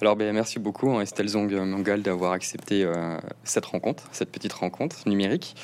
Alors, ben, merci beaucoup, hein, Estelle Zong Mangal, d'avoir accepté euh, cette rencontre, cette petite rencontre numérique.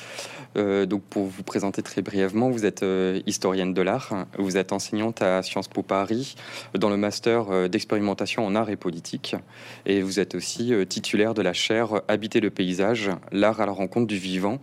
Euh, donc, pour vous présenter très brièvement, vous êtes euh, historienne de l'art, vous êtes enseignante à Sciences Po Paris dans le master d'expérimentation en art et politique, et vous êtes aussi titulaire de la chaire Habiter le paysage, l'art à la rencontre du vivant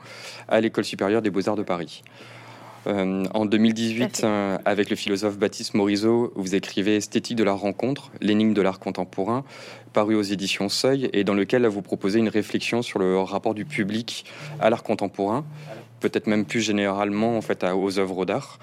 à l'École supérieure des beaux-arts de Paris. Euh, en 2018, euh, avec le philosophe Baptiste Morisot, vous écrivez Esthétique de la rencontre, l'énigme de l'art contemporain, paru aux éditions Seuil, et dans lequel vous proposez une réflexion sur le rapport du public à l'art contemporain, peut-être même plus généralement en fait aux œuvres d'art.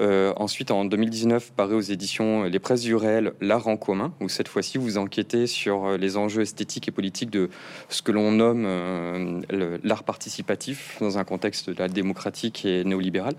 Euh, ensuite, en 2019, paraît aux éditions Les Presses du Réel, L'Art en commun, où cette fois-ci vous enquêtez sur euh, les enjeux esthétiques et politiques de ce que l'on nomme euh, l'art participatif dans un contexte démocratique et néolibéral.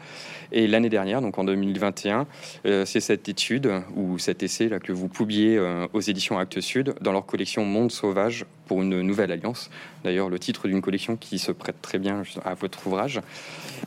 Et l'année dernière, donc en 2021, c'est cette étude ou cet essai là, que vous publiez aux éditions Actes Sud dans leur collection Monde Sauvage pour une nouvelle alliance. D'ailleurs, le titre d'une collection qui se prête très bien à votre ouvrage.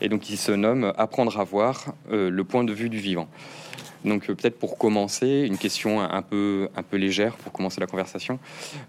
Et donc, il se nomme Apprendre à voir le point de vue du vivant. Donc euh, peut-être pour commencer, une question un peu, un peu légère pour commencer la conversation.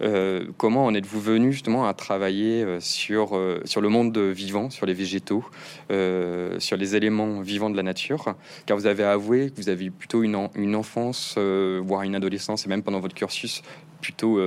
Euh, comment en êtes-vous venu justement à travailler euh, sur, sur le monde vivant, sur les végétaux, sur les éléments vivants de la nature? Car vous avez avoué que vous avez plutôt une, une enfance, voire une adolescence, et même pendant votre cursus, plutôt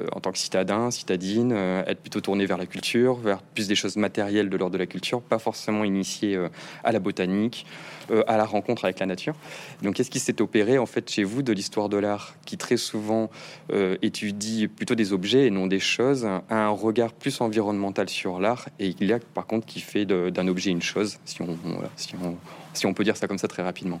en tant que citadin, citadine, être plutôt tourné vers la culture, vers plus des choses matérielles de l'ordre de la culture, pas forcément initié à la botanique. Euh, à la rencontre avec la nature. Donc, qu'est-ce qui s'est opéré en fait chez vous de l'histoire de l'art, qui très souvent euh, étudie plutôt des objets et non des choses, a un regard plus environnemental sur l'art, et il y a par contre qui fait d'un objet une chose, si on, si, on, si on peut dire ça comme ça très rapidement.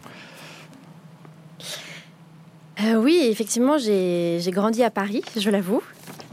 Euh, oui, effectivement, j'ai grandi à Paris, je l'avoue.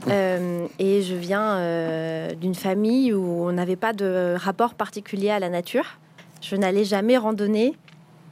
et je viens d'une famille où on n'avait pas de rapport particulier à la nature. Je n'allais jamais randonner.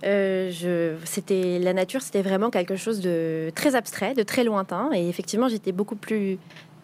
Euh, c'était la nature, c'était vraiment quelque chose de très abstrait, de très lointain. Et effectivement, j'étais beaucoup plus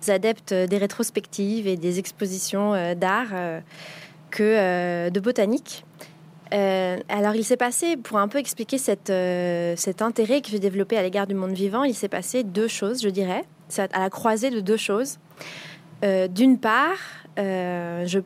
adepte des rétrospectives et des expositions euh, d'art euh, que de botanique. alors, il s'est passé, pour un peu expliquer cet intérêt que j'ai développé à l'égard du monde vivant, il s'est passé deux choses, je dirais, à la croisée de deux choses. D'une part, je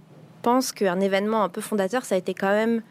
pense qu'un événement un peu fondateur, ça a été quand même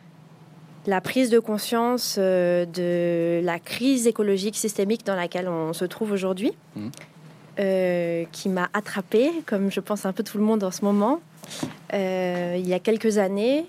la prise de conscience euh, de la crise écologique systémique dans laquelle on se trouve aujourd'hui, mmh. euh, qui m'a attrapée, comme je pense un peu tout le monde en ce moment, euh, il y a quelques années,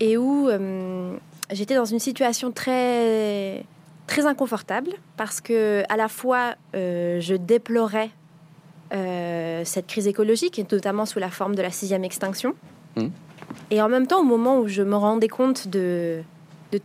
et où j'étais dans une situation très très inconfortable parce que à la fois je déplorais cette crise écologique, et notamment sous la forme de la sixième extinction. Mmh. Et en même temps, au moment où je me rendais compte de,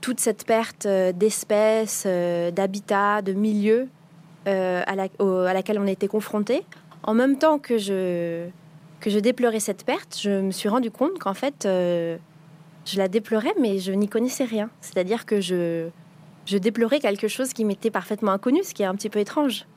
toute cette perte euh, d'espèces, euh, d'habitats, de milieux euh, à, la, à, laquelle on était confronté, en même temps que je, déplorais cette perte, je me suis rendu compte qu'en fait, je la déplorais, mais je n'y connaissais rien. C'est-à-dire que je déplorais quelque chose qui m'était parfaitement inconnu, ce qui est un petit peu étrange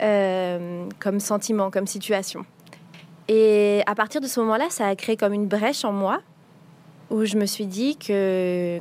comme sentiment, comme situation. Et à partir de ce moment-là, ça a créé comme une brèche en moi où je me suis dit que,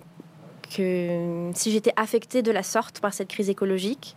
que si j'étais affectée de la sorte par cette crise écologique,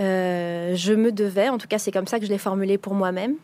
euh, je me devais, en tout cas c'est comme ça que je l'ai formulé pour moi-même,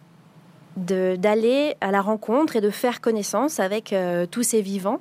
d'aller à la rencontre et de faire connaissance avec euh, tous ces vivants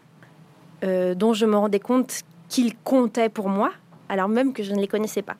euh, dont je me rendais compte qu'ils comptaient pour moi, alors même que je ne les connaissais pas.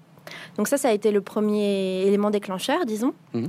Donc ça, ça a été le premier élément déclencheur, disons. Mmh.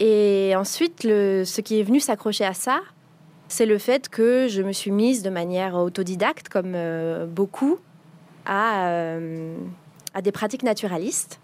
Et ensuite, le, ce qui est venu s'accrocher à ça, c'est le fait que je me suis mise de manière autodidacte, comme euh, beaucoup, à, euh, à, des pratiques naturalistes,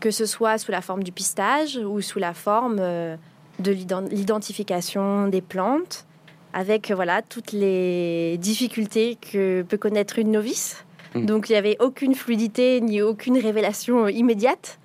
que ce soit sous la forme du pistage ou sous la forme euh, de l'identification des plantes, avec voilà toutes les difficultés que peut connaître une novice. Mmh. Donc il n'y avait aucune fluidité ni aucune révélation immédiate.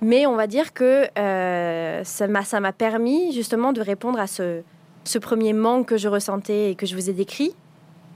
Mais on va dire que ça m'a permis justement de répondre à ce, premier manque que je ressentais et que je vous ai décrit.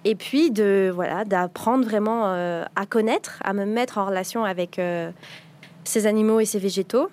Et puis de voilà d'apprendre vraiment euh, à connaître, à me mettre en relation avec euh, ces animaux et ces végétaux.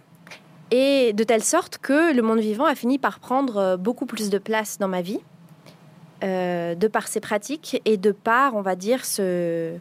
Et de telle sorte que le monde vivant a fini par prendre beaucoup plus de place dans ma vie, de par ses pratiques et de par, on va dire, ce,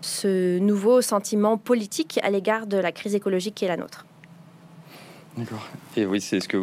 ce nouveau sentiment politique à l'égard de la crise écologique qui est la nôtre. D'accord. Et oui, c'est ce que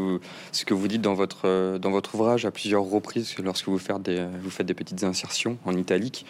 vous, dites dans votre, euh, dans votre ouvrage à plusieurs reprises lorsque vous faites des, petites insertions en italique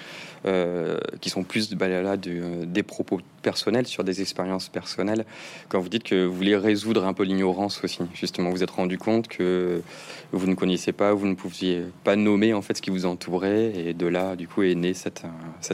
euh, qui sont plus bah, là, de, des propos personnels sur des expériences personnelles. Quand vous dites que vous voulez résoudre un peu l'ignorance aussi, justement, vous êtes rendu compte que vous ne connaissiez pas, vous ne pouviez pas nommer en fait ce qui vous entourait, et de là, du coup, est né cet,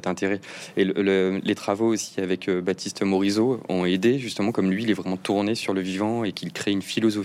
intérêt. Et les travaux aussi avec euh, Baptiste Morisot ont aidé, justement, comme lui, il est vraiment tourné sur le vivant et qu'il crée une philosophie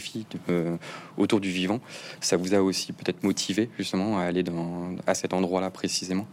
euh, autour du vivant. Ça vous a aussi peut-être motivé, justement, à aller dans, à cet endroit-là précisément?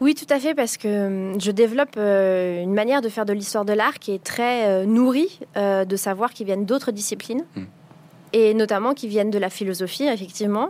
Oui, tout à fait, parce que euh, je développe une manière de faire de l'histoire de l'art qui est très nourrie de savoir qui viennent d'autres disciplines. Mmh et notamment qui viennent de la philosophie, effectivement.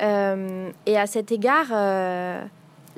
Euh, et à cet égard, euh,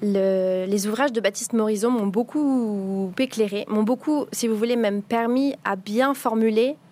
les ouvrages de Baptiste Morisot m'ont beaucoup éclairé, m'ont beaucoup, si vous voulez, même permis à bien formuler euh,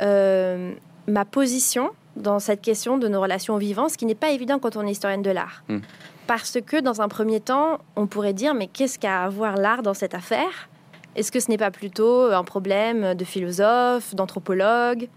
ma position dans cette question de nos relations au vivant, ce qui n'est pas évident quand on est historienne de l'art. Hmm. Parce que dans un premier temps, on pourrait dire, mais qu'est-ce qu'a à voir l'art dans cette affaire? Est-ce que ce n'est pas plutôt un problème de philosophe, d'anthropologue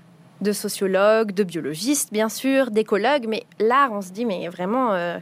de sociologues, de biologistes, bien sûr, d'écologues, mais l'art, on se dit, mais vraiment, euh,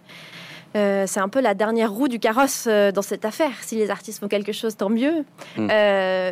euh, c'est un peu la dernière roue du carrosse euh, dans cette affaire. Si les artistes font quelque chose, tant mieux. Mm.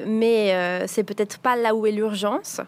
mais c'est peut-être pas là où est l'urgence.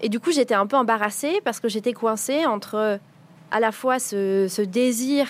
Et du coup, j'étais un peu embarrassée parce que j'étais coincée entre à la fois ce, désir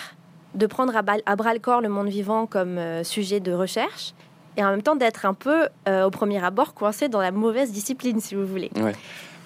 de prendre à, bras le corps le monde vivant comme sujet de recherche et en même temps d'être un peu, au premier abord, coincée dans la mauvaise discipline, si vous voulez.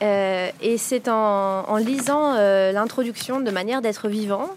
Euh, et c'est en, lisant euh, l'introduction de Manière d'être vivant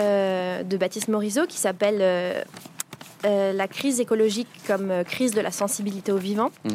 euh, de Baptiste Morisot qui s'appelle La crise écologique comme crise de la sensibilité au vivant mm.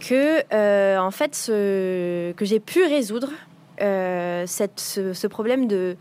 Que, en fait, que j'ai pu résoudre cette, ce, problème de,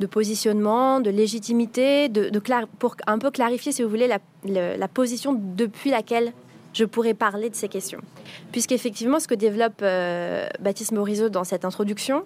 de, positionnement, de légitimité, de, pour un peu clarifier, si vous voulez, la, la position depuis laquelle je pourrais parler de ces questions. Puisqu'effectivement, ce que développe euh, Baptiste Morisot dans cette introduction,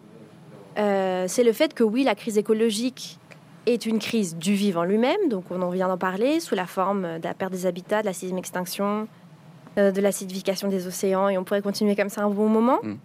euh, c'est le fait que oui, la crise écologique est une crise du vivant lui-même, donc on en vient d'en parler, sous la forme de la perte des habitats, de la sixième extinction, euh, de l'acidification des océans, et on pourrait continuer comme ça un bon moment. Mm.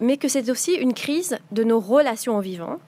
mais que c'est aussi une crise de nos relations au vivant,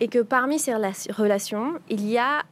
et que parmi ces relations, il y a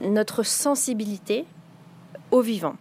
notre sensibilité au vivant.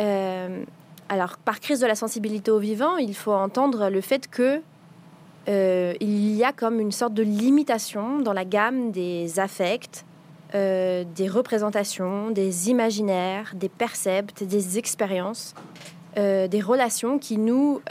Euh, alors, par crise de la sensibilité au vivant, il faut entendre le fait que euh, il y a comme une sorte de limitation dans la gamme des affects, euh, des représentations, des imaginaires, des percepts, des expériences, des relations qui nous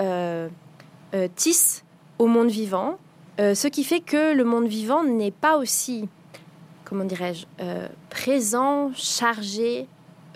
tissent au monde vivant, ce qui fait que le monde vivant n'est pas aussi, comment dirais-je, présent, chargé,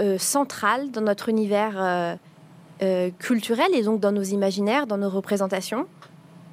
euh, centrale dans notre univers euh, euh, culturel et donc dans nos imaginaires, dans nos représentations,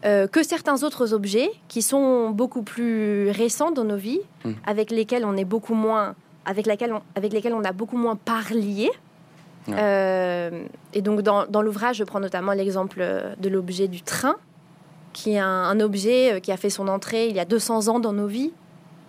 que certains autres objets qui sont beaucoup plus récents dans nos vies, mmh. avec lesquels on est beaucoup moins, avec, laquelle avec lesquels on a beaucoup moins parlé. et donc dans, dans l'ouvrage, je prends notamment l'exemple de l'objet du train, qui est un, objet qui a fait son entrée il y a 200 ans dans nos vies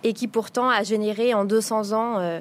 et qui pourtant a généré en 200 ans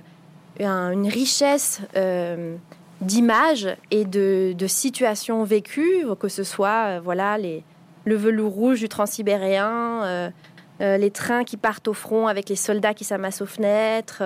une richesse euh, d'images et de, situations vécues, que ce soit euh, voilà les, le velours rouge du transsibérien, euh, les trains qui partent au front avec les soldats qui s'amassent aux fenêtres,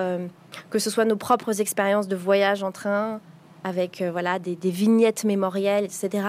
que ce soit nos propres expériences de voyage en train avec voilà des, vignettes mémorielles, etc.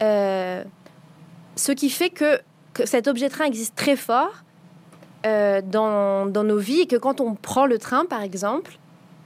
ce qui fait que, cet objet train existe très fort dans, nos vies et que quand on prend le train, par exemple,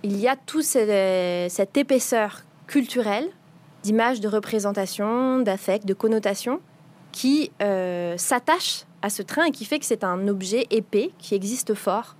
il y a toute cette épaisseur culturelle d'images, de représentations, d'affects, de connotations qui euh, s'attache à ce train et qui fait que c'est un objet épais qui existe fort.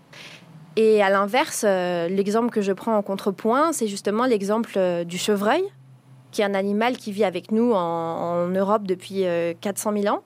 Et à l'inverse, euh, l'exemple que je prends en contrepoint, c'est justement l'exemple euh, du chevreuil, qui est un animal qui vit avec nous en, Europe depuis 400 000 ans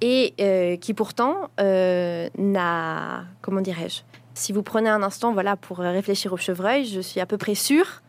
et qui pourtant n'a, comment dirais-je, si vous prenez un instant voilà, pour réfléchir au chevreuil, je suis à peu près sûre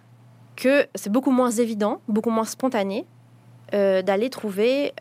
que c'est beaucoup moins évident, beaucoup moins spontané d'aller trouver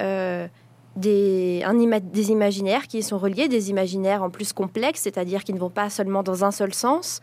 euh, des, des imaginaires qui sont reliés, des imaginaires en plus complexes, c'est-à-dire qui ne vont pas seulement dans un seul sens,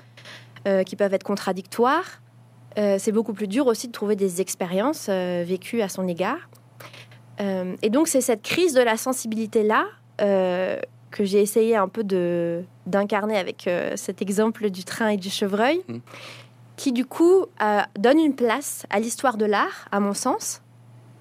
euh, qui peuvent être contradictoires. c'est beaucoup plus dur aussi de trouver des expériences vécues à son égard. et donc c'est cette crise de la sensibilité-là que j'ai essayé un peu d'incarner avec cet exemple du train et du chevreuil, mmh. qui du coup donne une place à l'histoire de l'art, à mon sens,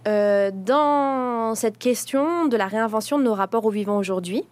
dans cette question de la réinvention de nos rapports au vivant aujourd'hui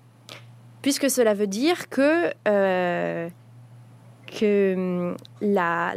puisque cela veut dire que, euh, la,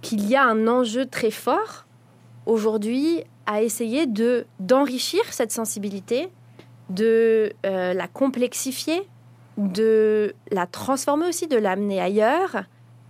qu'il y a un enjeu très fort aujourd'hui à essayer de d'enrichir cette sensibilité, de euh, la complexifier, de la transformer aussi, de l'amener ailleurs,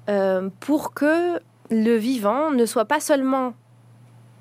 euh, pour que le vivant ne soit pas seulement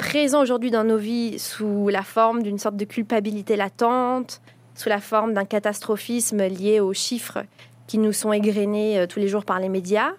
présent aujourd'hui dans nos vies sous la forme d'une sorte de culpabilité latente, sous la forme d'un catastrophisme lié aux chiffres qui nous sont égrenés euh, tous les jours par les médias,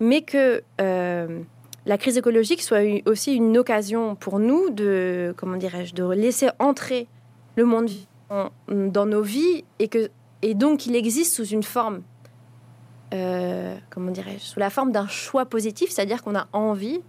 mais que euh, la crise écologique soit aussi une occasion pour nous de, comment dirais-je, de laisser entrer le monde dans nos vies et que et donc il existe sous une forme, euh, comment dirais-je, sous la forme d'un choix positif, c'est-à-dire qu'on a envie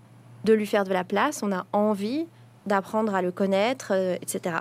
de lui faire de la place, on a envie d'apprendre à le connaître, etc.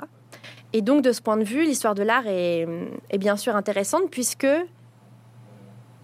Et donc, de ce point de vue, l'histoire de l'art est, bien sûr intéressante puisque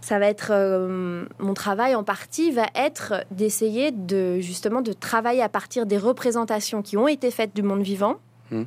ça va être euh, mon travail en partie va être d'essayer de justement de travailler à partir des représentations qui ont été faites du monde vivant hmm.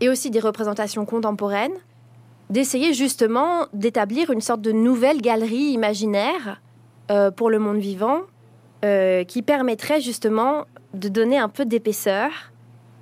et aussi des représentations contemporaines, d'essayer justement d'établir une sorte de nouvelle galerie imaginaire euh, pour le monde vivant euh, qui permettrait justement de donner un peu d'épaisseur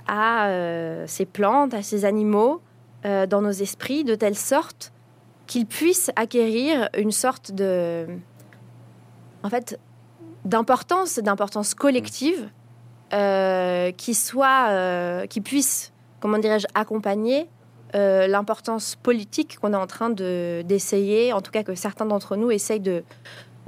à euh, ces plantes, à ces animaux euh, dans nos esprits, de telle sorte qu'ils puissent acquérir une sorte de, en fait, d'importance, d'importance collective, qui soit, qui puisse, comment dirais-je, accompagner l'importance politique qu'on est en train de, d'essayer, en tout cas que certains d'entre nous essayent de,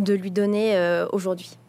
de lui donner aujourd'hui.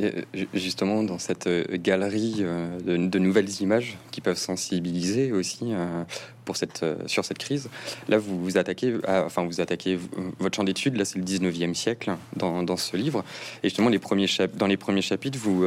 Euh, justement, dans cette euh, galerie euh, de, nouvelles images qui peuvent sensibiliser aussi pour cette, sur cette crise, là, vous vous attaquez, enfin, vous attaquez votre champ d'étude, là, c'est le 19e siècle dans, dans, ce livre. Et justement, dans les premiers chapitres, vous,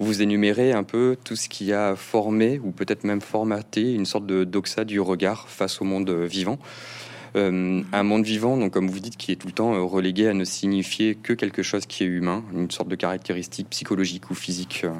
vous énumérez un peu tout ce qui a formé ou peut-être même formaté une sorte de doxa du regard face au monde vivant. Euh, un monde vivant, donc comme vous dites, qui est tout le temps euh, relégué à ne signifier que quelque chose qui est humain, une sorte de caractéristique psychologique ou physique euh,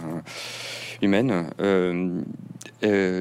humaine.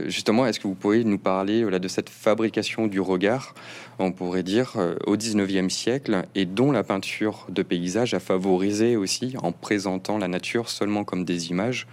justement, est-ce que vous pourriez nous parler de cette fabrication du regard on pourrait dire, euh, au 19e siècle, et dont la peinture de paysage a favorisé aussi en présentant la nature seulement comme des images,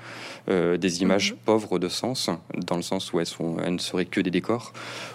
euh, des images mhm. pauvres de sens, dans le sens où elles, sont, elles ne seraient que des décors,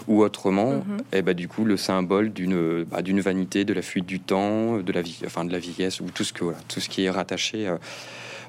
ou autrement, eh ben, du coup, le symbole d'une bah, d'une vanité, de la fuite du temps, de la vie, enfin de la vieillesse, ou tout ce, que, voilà, tout ce qui est rattaché.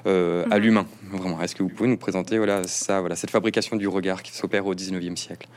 Euh, à mhm. l'humain, vraiment. Est-ce que vous pouvez nous présenter voilà, ça, voilà, cette fabrication du regard qui s'opère au 19e siècle?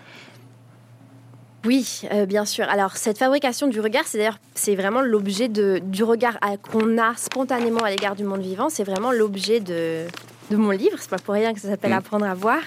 Oui, euh, bien sûr. Alors, cette fabrication du regard, c'est d'ailleurs, c'est vraiment l'objet du regard qu'on a spontanément à l'égard du monde vivant. C'est vraiment l'objet de, mon livre. C'est pas pour rien que ça s'appelle mm. Apprendre à voir.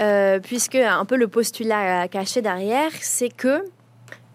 Euh, puisque un peu le postulat caché derrière, c'est que,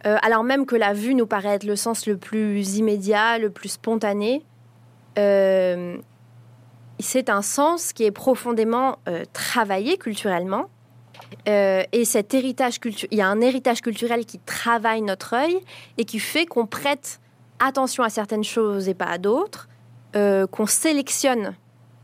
euh, alors même que la vue nous paraît être le sens le plus immédiat, le plus spontané, c'est un sens qui est profondément travaillé culturellement euh, et cet héritage culturel, il y a un héritage culturel qui travaille notre œil et qui fait qu'on prête attention à certaines choses et pas à d'autres, euh, qu'on sélectionne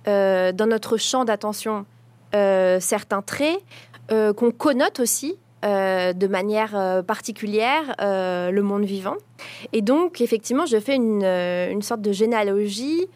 euh, dans notre champ d'attention certains traits, qu'on connote aussi de manière particulière le monde vivant. Et donc, effectivement, je fais une, une sorte de généalogie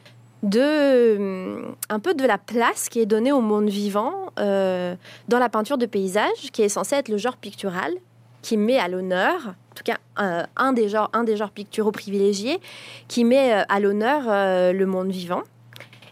de un peu de la place qui est donnée au monde vivant euh, dans la peinture de paysage, qui est censé être le genre pictural, qui met à l'honneur, en tout cas un, des genres, un des genres picturaux privilégiés, qui met euh, à l'honneur euh, le monde vivant.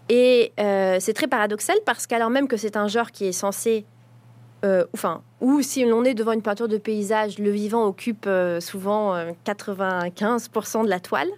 Et c'est très paradoxal parce qu'alors même que c'est un genre qui est censé, enfin, ou si l'on est devant une peinture de paysage, le vivant occupe souvent 95% de la toile.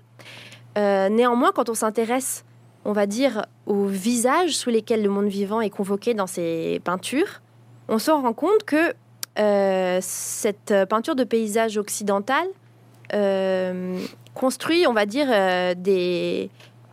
néanmoins, quand on s'intéresse on va dire, aux visages sous lesquels le monde vivant est convoqué dans ces peintures, on se rend compte que euh, cette peinture de paysage occidental euh, construit, on va dire, euh, des,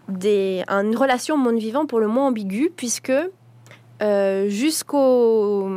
une relation au monde vivant pour le moins ambiguë, puisque jusqu'au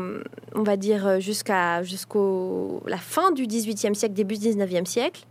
on va dire, jusqu'à jusqu'au la fin du XVIIIe siècle, début du XIXe siècle,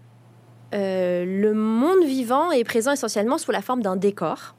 le monde vivant est présent essentiellement sous la forme d'un décor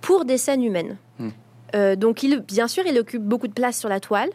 pour des scènes humaines. Hmm. donc, il, bien sûr, il occupe beaucoup de place sur la toile,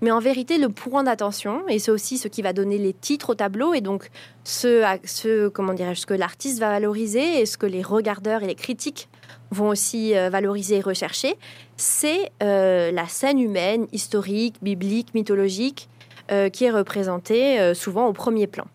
mais en vérité, le point d'attention, et c'est aussi ce qui va donner les titres au tableau, et donc ce, ce comment dirais-je, ce que l'artiste va valoriser et ce que les regardeurs et les critiques vont aussi euh, valoriser et rechercher, c'est euh, la scène humaine, historique, biblique, mythologique, euh, qui est représentée souvent au premier plan.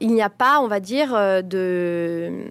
Il n'y a pas, on va dire, de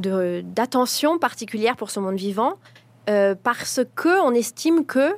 d'attention particulière pour ce monde vivant, parce que on estime que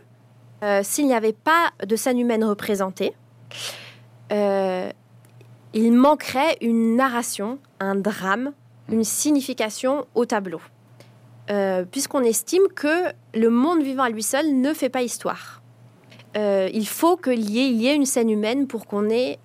euh, s'il n'y avait pas de scène humaine représentée, euh, il manquerait une narration, un drame, une signification au tableau. Euh, puisqu'on estime que le monde vivant à lui seul ne fait pas histoire. il faut qu'il y, ait une scène humaine pour qu'on ait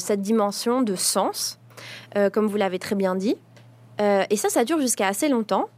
cette dimension de sens, comme vous l'avez très bien dit. Et ça, ça dure jusqu'à assez longtemps.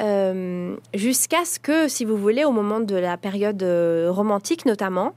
Euh, jusqu'à ce que, si vous voulez, au moment de la période euh, romantique notamment,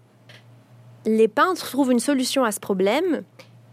les peintres trouvent une solution à ce problème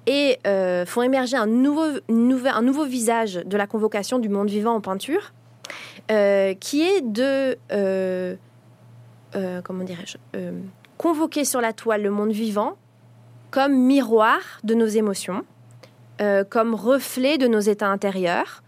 et euh, font émerger un nouveau, un nouveau visage de la convocation du monde vivant en peinture, qui est de, comment dirais-je, convoquer sur la toile le monde vivant comme miroir de nos émotions, comme reflet de nos états intérieurs,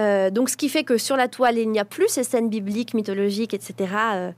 euh, donc, ce qui fait que sur la toile, il n'y a plus ces scènes bibliques, mythologiques, etc. Euh,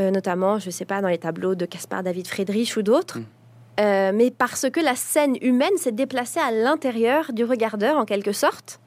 euh, notamment, je ne sais pas, dans les tableaux de Caspar David Friedrich ou d'autres. Mm. mais parce que la scène humaine s'est déplacée à l'intérieur du regardeur, en quelque sorte.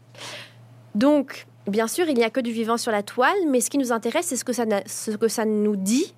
Donc, bien sûr, il n'y a que du vivant sur la toile, mais ce qui nous intéresse, c'est ce que ça, ce que ça nous dit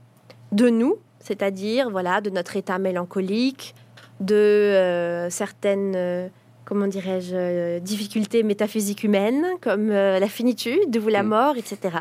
de nous, c'est-à-dire, voilà, de notre état mélancolique, de certaines comment dirais-je, euh, difficultés métaphysiques humaines, comme euh, la finitude ou la mm. mort, etc.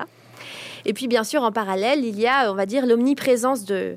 Et puis, bien sûr, en parallèle, il y a, on va dire, l'omniprésence de,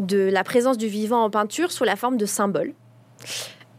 de la présence du vivant en peinture sous la forme de symboles.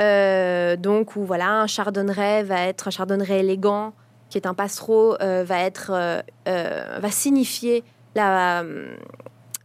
Euh, donc, où voilà, un chardonneret va être un chardonneret élégant, qui est un passereau, va être, va signifier la,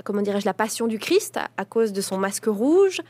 comment dirais-je, la passion du Christ à, cause de son masque rouge,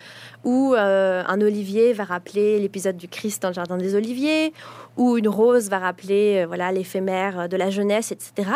ou euh, un olivier va rappeler l'épisode du Christ dans le jardin des oliviers, ou une rose va rappeler euh, voilà l'éphémère de la jeunesse, etc.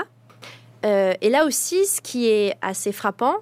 Euh, et là aussi, ce qui est assez frappant,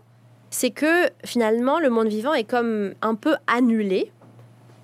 c'est que finalement le monde vivant est comme un peu annulé,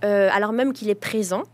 alors même qu'il est présent.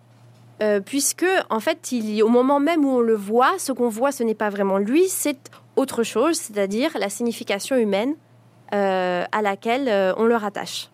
puisque en fait, au moment même où on le voit, ce qu'on voit, ce n'est pas vraiment lui, c'est autre chose, c'est-à-dire la signification humaine euh, à laquelle euh, on le rattache.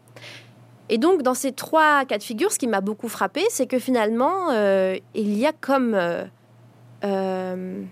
Et donc, dans ces trois cas de figure, ce qui m'a beaucoup frappé, c'est que finalement, euh, il y a comme, on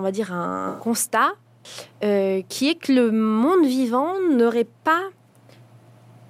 va dire, un constat qui est que le monde vivant n'aurait pas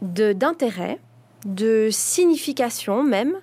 d'intérêt, de, signification même,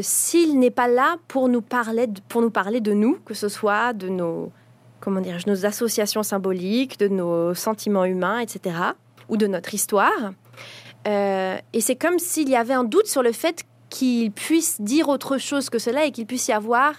s'il n'est pas là pour nous parler de nous, que ce soit de nos comment dire, nos associations symboliques, de nos sentiments humains, etc., ou de notre histoire. Euh, et c'est comme s'il y avait un doute sur le fait qu'il puisse dire autre chose que cela et qu'il puisse y avoir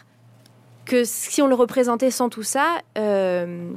que si on le représentait sans tout ça, euh,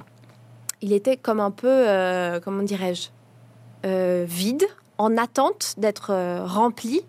il était comme un peu, euh, comment dirais-je, vide, en attente d'être rempli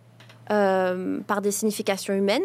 par des significations humaines.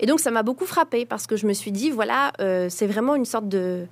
Et donc ça m'a beaucoup frappé parce que je me suis dit, voilà, c'est vraiment une sorte de,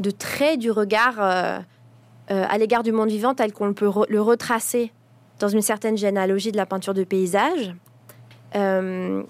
de traits du regard euh, euh, à l'égard du monde vivant tel qu'on peut le retracer dans une certaine généalogie de la peinture de paysage. Euh,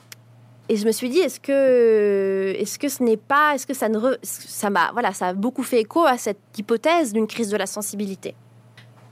et je me suis dit, est-ce que, est-ce que ce n'est pas, est-ce que ça ne, ça m'a, voilà, ça a beaucoup fait écho à cette hypothèse d'une crise de la sensibilité,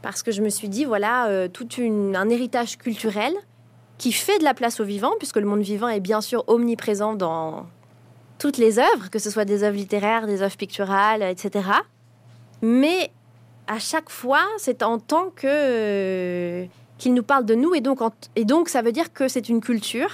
parce que je me suis dit, voilà, tout un héritage culturel qui fait de la place au vivant, puisque le monde vivant est bien sûr omniprésent dans toutes les œuvres, que ce soit des œuvres littéraires, des œuvres picturales, etc. Mais à chaque fois, c'est en tant que euh, qu'il nous parle de nous, et donc, et donc ça veut dire que c'est une culture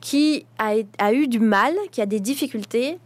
qui a, a, eu du mal, qui a des difficultés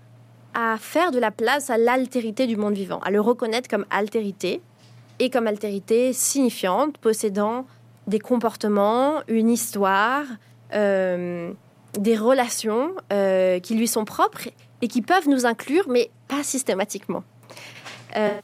à faire de la place à l'altérité du monde vivant, à le reconnaître comme altérité et comme altérité signifiante, possédant des comportements, une histoire. Euh, des relations euh, qui lui sont propres et qui peuvent nous inclure, mais pas systématiquement. Euh,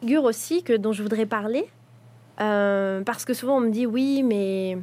figure aussi que dont je voudrais parler, parce que souvent on me dit oui, mais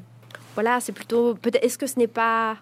voilà, c'est plutôt. Peut-être. Est-ce que ce n'est pas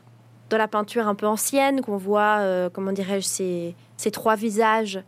dans la peinture un peu ancienne qu'on voit, comment dirais-je, ces, ces, trois visages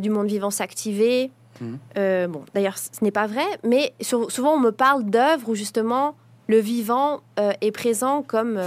du monde vivant s'activer? Mmh. Bon, d'ailleurs, ce n'est pas vrai, mais souvent on me parle d'œuvres où justement le vivant est présent comme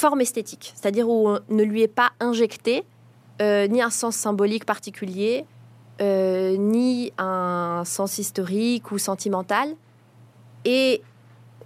forme esthétique, c'est-à-dire où on ne lui est pas injecté euh, ni un sens symbolique particulier, euh, ni un sens historique ou sentimental. Et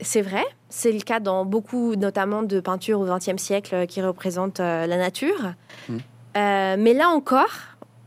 c'est vrai, c'est le cas dans beaucoup, notamment de peintures au XXe siècle qui représentent euh, la nature. Mmh. mais là encore,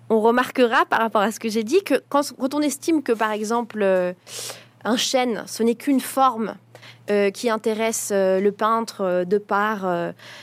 on remarquera par rapport à ce que j'ai dit que quand, quand, on estime que, par exemple, un chêne, ce n'est qu'une forme euh, qui intéresse euh, le peintre euh, de par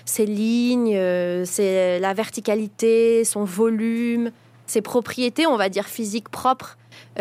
ses lignes, c'est la verticalité, son volume, ses propriétés, on va dire physiques propres,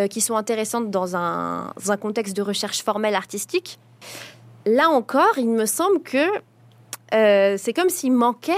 qui sont intéressantes dans un, contexte de recherche formelle artistique. Là encore, il me semble que c'est comme s'il manquait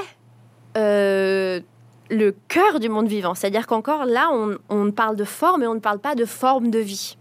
le cœur du monde vivant. C'est-à-dire qu'encore là, on, on, parle de forme et on ne parle pas de forme de vie.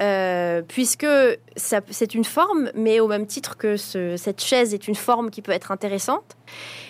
Euh, puisque c'est une forme, mais au même titre que cette chaise est une forme qui peut être intéressante.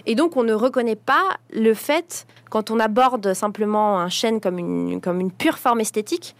Et donc, on ne reconnaît pas le fait, quand on aborde simplement un chêne comme une, pure forme esthétique,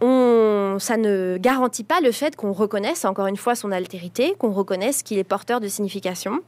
ça ne garantit pas le fait qu'on reconnaisse encore une fois son altérité, qu'on reconnaisse qu'il est porteur de signification.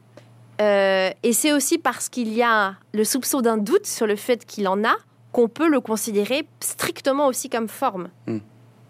Euh, et c'est aussi parce qu'il y a le soupçon d'un doute sur le fait qu'il en a qu'on peut le considérer strictement aussi comme forme. Hmm.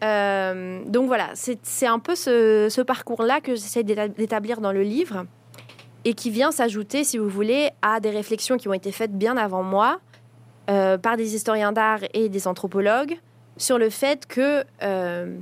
Euh, donc voilà, c'est un peu ce, parcours-là que j'essaie d'établir dans le livre et qui vient s'ajouter, si vous voulez, à des réflexions qui ont été faites bien avant moi euh, par des historiens d'art et des anthropologues sur le fait que euh,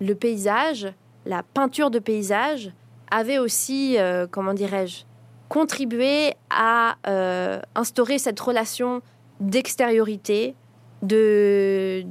le paysage, la peinture de paysage, avait aussi, comment dirais-je, contribué à instaurer cette relation d'extériorité, de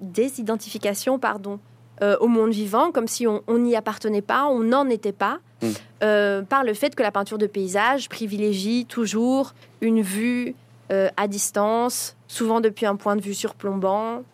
désidentification pardon, euh, au monde vivant, comme si on n'y appartenait pas, on n'en était pas, hmm. euh, par le fait que la peinture de paysage privilégie toujours une vue euh, à distance, souvent depuis un point de vue surplombant,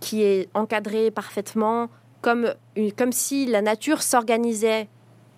qui est encadré parfaitement, comme, comme si la nature s'organisait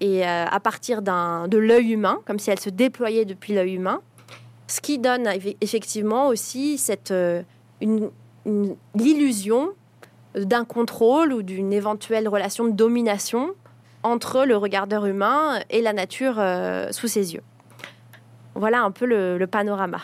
et à partir de l'œil humain, comme si elle se déployait depuis l'œil humain. Ce qui donne effectivement aussi cette, euh, l'illusion d'un contrôle ou d'une éventuelle relation de domination entre le regardeur humain et la nature euh, sous ses yeux. Voilà un peu le, panorama.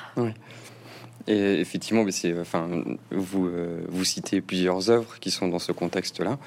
Et effectivement, euh, vous citez plusieurs œuvres qui sont dans ce contexte-là.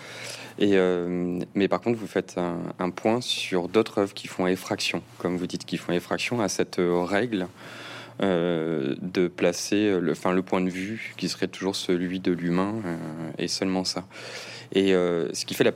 Mais par contre, vous faites un, un point sur d'autres œuvres qui font effraction, comme vous dites, qui font effraction à cette règle euh, de placer le, point de vue qui serait toujours celui de l'humain euh, et seulement ça. Et euh, ce qui fait la,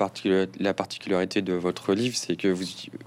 la, particularité de votre livre, c'est que vous,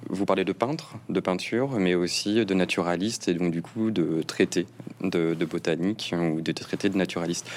vous parlez de peintre, de peinture, mais aussi de naturaliste et donc du coup de traité de, botanique ou de traité de naturaliste.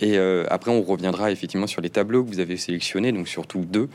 Et après, on reviendra effectivement sur les tableaux que vous avez sélectionnés, donc surtout deux.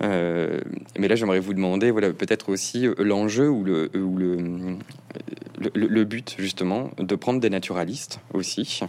mais là, j'aimerais vous demander, voilà, peut-être aussi l'enjeu ou le, le, but justement de prendre des naturalistes aussi,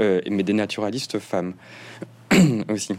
euh, mais des naturalistes femmes aussi.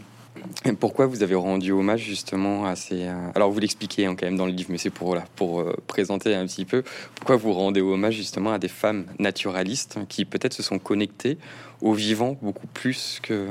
Pourquoi vous avez rendu hommage justement à ces... Euh, alors vous l'expliquez hein, quand même dans le livre, mais c'est pour, pour euh, présenter un petit peu pourquoi vous rendez hommage justement à des femmes naturalistes qui peut-être se sont connectées au vivant beaucoup plus que,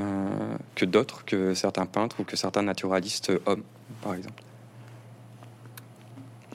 que d'autres, que certains peintres ou que certains naturalistes hommes, par exemple?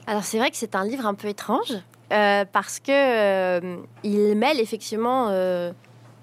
Alors c'est vrai que c'est un livre un peu étrange euh, parce que euh, il mêle effectivement euh,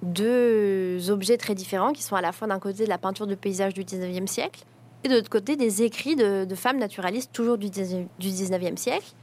deux objets très différents qui sont à la fois d'un côté de la peinture de paysage du 19e siècle et de l'autre côté des écrits de, femmes naturalistes toujours du, 19e siècle,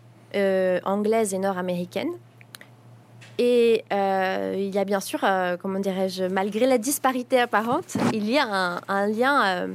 anglaises et nord-américaines. Et il y a bien sûr, comment dirais-je, malgré la disparité apparente, il y a un lien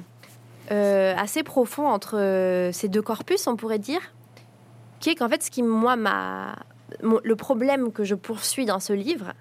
assez profond entre ces deux corpus, on pourrait dire, qui est qu'en fait, ce qui, moi, m'a le problème que je poursuis dans ce livre,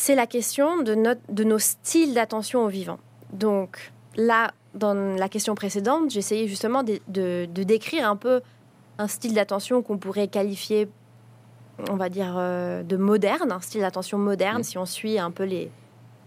c'est la question de, de nos styles d'attention au vivant. Donc là, dans la question précédente, j'essayais justement de, décrire un peu un style d'attention qu'on pourrait qualifier, on va dire, euh, de moderne, un style d'attention moderne, mmh. si on suit un peu les,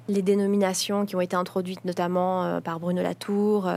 les dénominations qui ont été introduites notamment par Bruno Latour,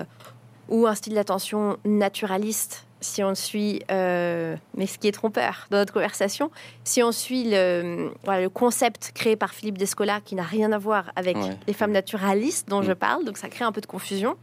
ou un style d'attention naturaliste, si on suit, mais ce qui est trompeur dans notre conversation, si on suit le, le concept créé par Philippe Descola, qui n'a rien à voir avec les femmes naturalistes dont je mm. parle, donc ça crée un peu de confusion.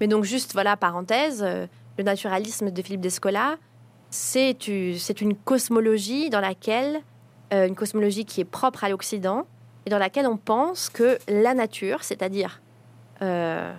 Mais donc juste, voilà, parenthèse, le naturalisme de Philippe Descola, c'est une cosmologie dans laquelle, euh, une cosmologie qui est propre à l'Occident, et dans laquelle on pense que la nature, c'est-à-dire euh,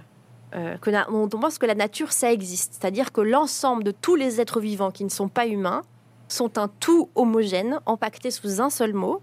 euh, que on pense que la nature, ça existe, c'est-à-dire que l'ensemble de tous les êtres vivants qui ne sont pas humains sont un tout homogène, empaqueté sous un seul mot,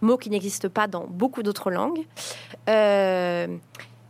mot qui n'existe pas dans beaucoup d'autres langues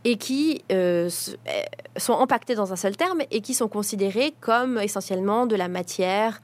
et qui euh, euh, sont empaquetés dans un seul terme et qui sont considérés comme essentiellement de la matière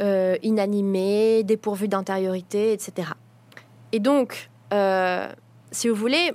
euh, inanimée, dépourvue d'intériorité, etc. Et donc, si vous voulez,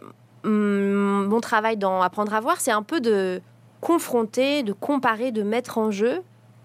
mon travail dans Apprendre à voir, c'est un peu de confronter, de comparer, de mettre en jeu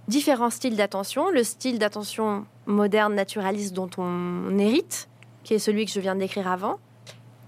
différents styles d'attention. Le style d'attention moderne, naturaliste dont on hérite, qui est celui que je viens décrire avant,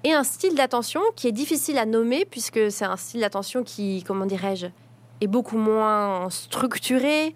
et un style d'attention qui est difficile à nommer puisque c'est un style d'attention qui, comment dirais-je, est beaucoup moins structuré,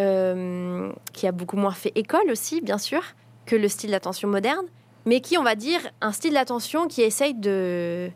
euh, qui a beaucoup moins fait école aussi, bien sûr, que le style d'attention moderne, mais qui, on va dire, un style d'attention qui essaye de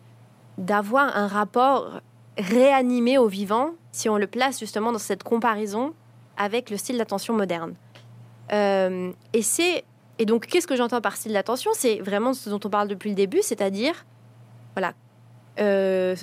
d'avoir un rapport réanimé au vivant, si on le place justement dans cette comparaison avec le style d'attention moderne. Euh, et c'est et donc, qu'est-ce que j'entends par style d'attention? C'est vraiment ce dont on parle depuis le début, c'est-à-dire, voilà, euh,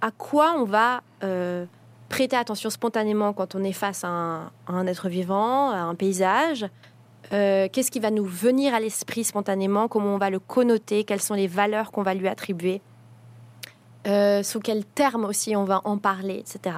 à quoi on va euh, prêter attention spontanément quand on est face à un, être vivant, à un paysage? Euh, qu'est-ce qui va nous venir à l'esprit spontanément? Comment on va le connoter? Quelles sont les valeurs qu'on va lui attribuer? Sous quels termes aussi on va en parler, etc.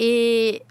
et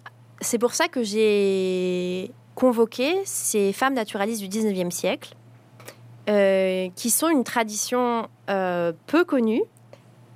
c'est pour ça que j'ai convoquer ces femmes naturalistes du 19e siècle, euh, qui sont une tradition euh, peu connue,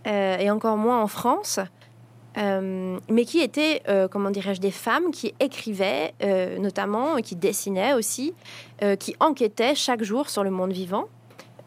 euh, et encore moins en France, mais qui étaient, comment dirais-je, des femmes qui écrivaient notamment, qui dessinaient aussi, qui enquêtaient chaque jour sur le monde vivant.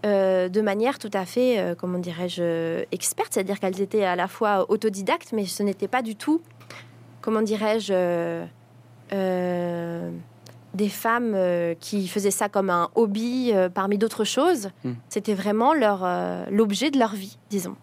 de manière tout à fait, comment dirais-je, experte, c'est-à-dire qu'elles étaient à la fois autodidactes, mais ce n'était pas du tout, comment dirais-je, des femmes euh, qui faisaient ça comme un hobby euh, parmi d'autres choses. Hmm. C'était vraiment leur euh, l'objet de leur vie, disons.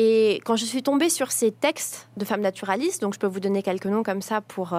Et quand je suis tombée sur ces textes de femmes naturalistes, donc je peux vous donner quelques noms comme ça pour,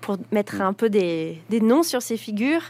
pour mettre hmm. un peu des, des, noms sur ces figures.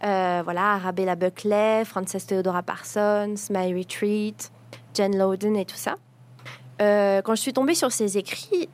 voilà, Arabella Buckley, Frances Theodora Parsons, My Retreat, Jen Loden et tout ça. quand je suis tombée sur ces écrits,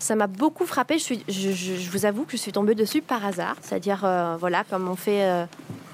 ça m'a beaucoup frappé. Je, suis, je, vous avoue que je suis tombée dessus par hasard. C'est-à-dire, euh, voilà, comme on fait euh,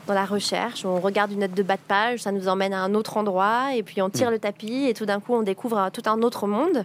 dans la recherche, on regarde une note de bas de page, ça nous emmène à un autre endroit, et puis on tire mm. le tapis, et tout d'un coup, on découvre tout un autre monde.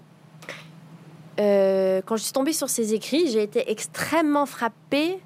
Euh, quand je suis tombée sur ces écrits, j'ai été extrêmement frappée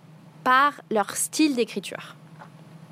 par leur style d'écriture.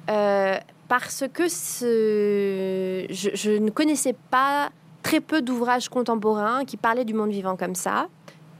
parce que ce... je ne connaissais pas très peu d'ouvrages contemporains qui parlaient du monde vivant comme ça.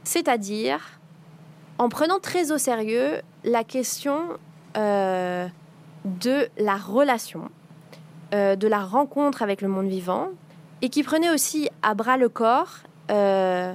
C'est-à-dire en prenant très au sérieux la question euh, de la relation, euh, de la rencontre avec le monde vivant, et qui prenait aussi à bras le corps euh,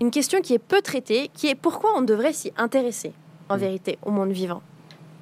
une question qui est peu traitée, qui est pourquoi on devrait s'y intéresser, en mm. vérité, au monde vivant.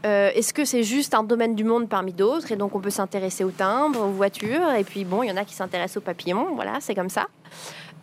Est-ce que c'est juste un domaine du monde parmi d'autres, et donc on peut s'intéresser aux timbres, aux voitures, et puis bon, il y en a qui s'intéressent aux papillons, voilà, c'est comme ça.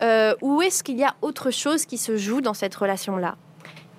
Euh, ou est-ce qu'il y a autre chose qui se joue dans cette relation-là?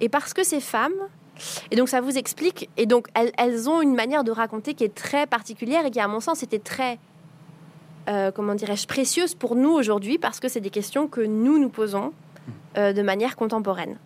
Et parce que ces femmes, et donc ça vous explique, et donc elles, ont une manière de raconter qui est très particulière et qui à mon sens était très, euh, comment dirais-je, précieuse pour nous aujourd'hui parce que c'est des questions que nous nous posons euh, de manière contemporaine.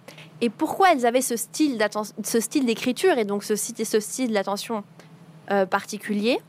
Et pourquoi elles avaient ce style, ce style d'écriture et donc ce, ce style d'attention particulier?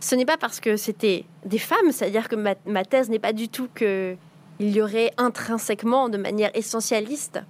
Ce n'est pas parce que c'était des femmes, c'est-à-dire que ma, ma thèse n'est pas du tout que il y aurait intrinsèquement, de manière essentialiste,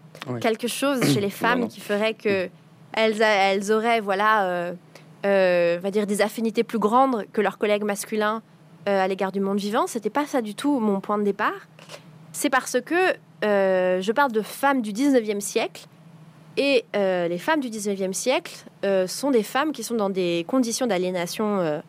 quelque chose chez les femmes qui ferait que elles, elles auraient, voilà, euh, euh, va dire des affinités plus grandes que leurs collègues masculins euh, à l'égard du monde vivant. C'était pas ça du tout mon point de départ. C'est parce que je parle de femmes du 19e siècle. Et les femmes du 19e siècle sont des femmes qui sont dans des conditions d'aliénation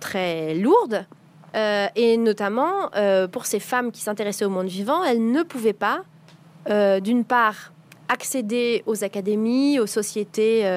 très lourde. et notamment, pour ces femmes qui s'intéressaient au monde vivant, elles ne pouvaient pas, d'une part, accéder aux académies, aux sociétés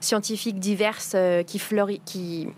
scientifiques diverses qui, qui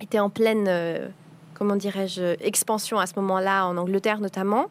étaient en pleine, comment dirais-je, expansion à ce moment-là, en Angleterre notamment.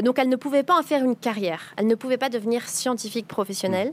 Donc elles ne pouvaient pas en faire une carrière. Elles ne pouvaient pas devenir scientifiques professionnelles.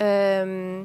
Euh,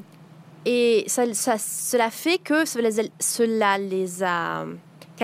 et ça, cela fait que cela les a,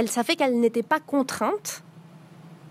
ça fait qu'elles n'étaient pas contraintes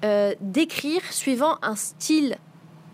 euh, d'écrire suivant un style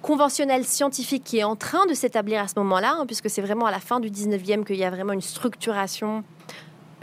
conventionnel scientifique qui est en train de s'établir à ce moment-là, hein, puisque c'est vraiment à la fin du 19e qu'il y a vraiment une structuration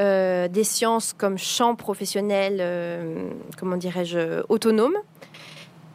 euh, des sciences comme champ professionnel, comment dirais-je, autonome.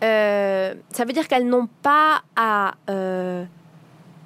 Ça veut dire qu'elles n'ont pas à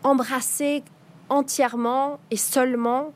embrasser entièrement et seulement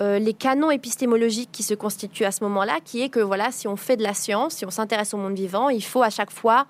euh, les canons épistémologiques qui se constituent à ce moment-là, qui est que voilà, si on fait de la science, si on s'intéresse au monde vivant, il faut à chaque fois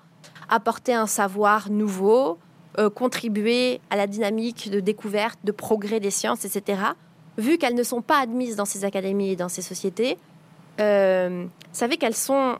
apporter un savoir nouveau, euh, contribuer à la dynamique de découverte, de progrès des sciences, etc. Vu qu'elles ne sont pas admises dans ces académies et dans ces sociétés, euh, savez qu'elles sont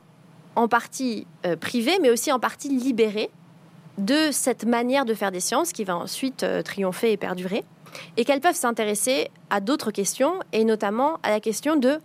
en partie euh, privées, mais aussi en partie libérées de cette manière de faire des sciences qui va ensuite triompher et perdurer et qu'elles peuvent s'intéresser à d'autres questions, et notamment à la question de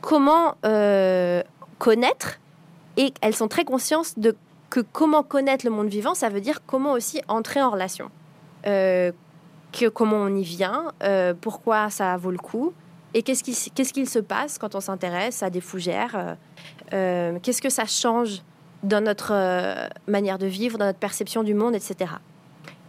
comment euh, connaître, et elles sont très conscientes de que comment connaître le monde vivant, ça veut dire comment aussi entrer en relation. Euh, que, comment on y vient, euh, pourquoi ça vaut le coup, et qu'est-ce qu'il ce se passe quand on s'intéresse à des fougères, qu'est-ce que ça change dans notre manière de vivre, dans notre perception du monde, etc.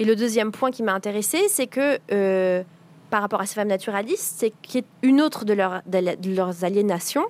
Et le deuxième point qui m'a intéressé, c'est que euh, par rapport à ces femmes naturalistes, c'est qu'une autre de, de, leurs aliénations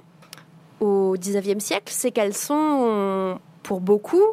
au 19e siècle, c'est qu'elles sont, pour beaucoup,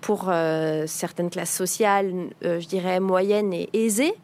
pour euh, certaines classes sociales, euh, je dirais moyennes et aisées,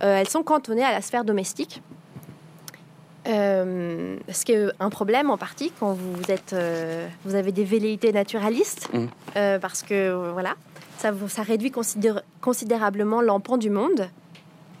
elles sont cantonnées à la sphère domestique. Ce qui est un problème en partie quand vous êtes, vous avez des velléités naturalistes, mmh. parce que voilà, ça, réduit considérablement l'empan du monde.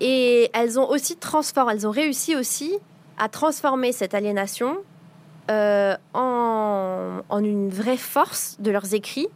Et elles ont aussi transformé, elles ont réussi aussi à transformer cette aliénation euh, en, une vraie force de leurs écrits,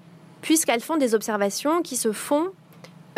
puisqu'elles font des observations qui se font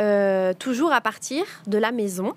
euh, toujours à partir de la maison.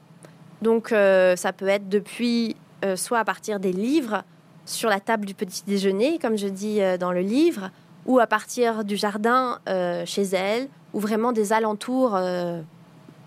Donc euh, ça peut être depuis, soit à partir des livres sur la table du petit déjeuner, comme je dis dans le livre, ou à partir du jardin chez elles, ou vraiment des alentours euh,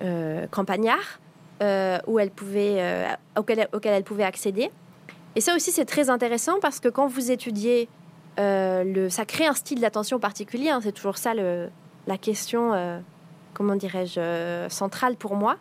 euh, campagnards euh, où elle pouvait, auxquels, elle pouvait accéder. Et ça aussi, c'est très intéressant parce que quand vous étudiez, le, ça crée un style d'attention particulier. Hein. c'est toujours ça le, la question, comment dirais-je, centrale pour moi.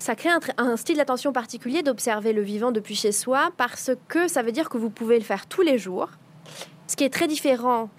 Ça crée un, style d'attention particulier d'observer le vivant depuis chez soi parce que ça veut dire que vous pouvez le faire tous les jours. Ce qui est très différent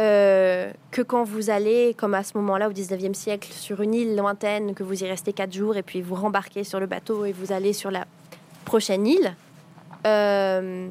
euh, que quand vous allez, comme à ce moment-là au 19e siècle, sur une île lointaine, que vous y restez quatre jours et puis vous rembarquez sur le bateau et vous allez sur la prochaine île, euh,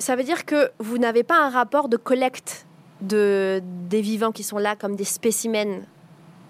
ça veut dire que vous n'avez pas un rapport de collecte de, des vivants qui sont là comme des spécimens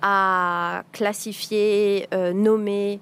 à classifier, euh, nommer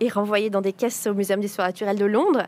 et renvoyer dans des caisses au Muséum d'histoire naturelle de Londres.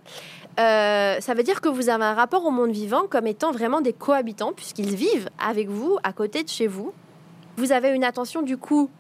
Euh, ça veut dire que vous avez un rapport au monde vivant comme étant vraiment des cohabitants, puisqu'ils vivent avec vous, à côté de chez vous. Vous avez une attention du coup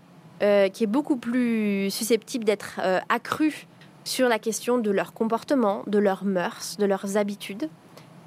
euh, qui est beaucoup plus susceptible d'être accrue sur la question de leur comportement, de leurs mœurs, de leurs habitudes.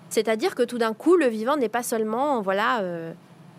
C'est-à-dire que tout d'un coup, le vivant n'est pas seulement, voilà,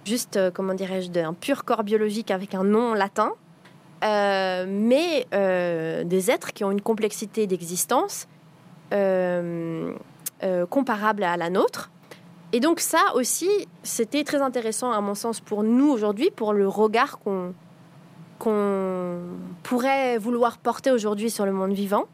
juste, comment dirais-je, un pur corps biologique avec un nom latin, mais des êtres qui ont une complexité d'existence euh, euh, comparable à la nôtre. Et donc ça aussi, c'était très intéressant à mon sens pour nous aujourd'hui, pour le regard qu'on pourrait vouloir porter aujourd'hui sur le monde vivant,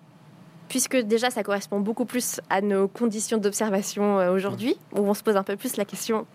puisque déjà ça correspond beaucoup plus à nos conditions d'observation euh, aujourd'hui, où on se pose un peu plus la question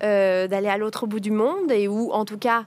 d'aller à l'autre bout du monde, et où en tout cas,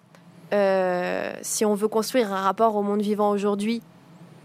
si on veut construire un rapport au monde vivant aujourd'hui,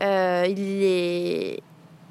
il est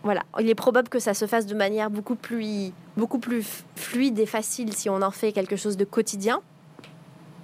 voilà, il est probable que ça se fasse de manière beaucoup plus, beaucoup plus fluide et facile si on en fait quelque chose de quotidien.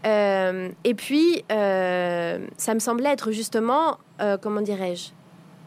Euh, et puis, euh, ça me semblait être justement, euh, comment dirais-je,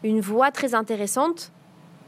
une voie très intéressante,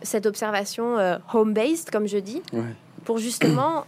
cette observation home-based, comme je dis, pour justement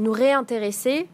nous réintéresser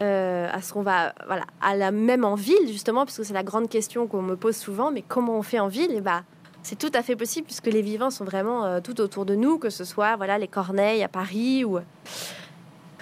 à ce qu'on va, voilà, à la même en ville, justement, parce que c'est la grande question qu'on me pose souvent, mais comment on fait en ville? Et bah, c'est tout à fait possible, puisque les vivants sont vraiment tout autour de nous, que ce soit voilà, les Corneilles à Paris ou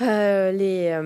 les,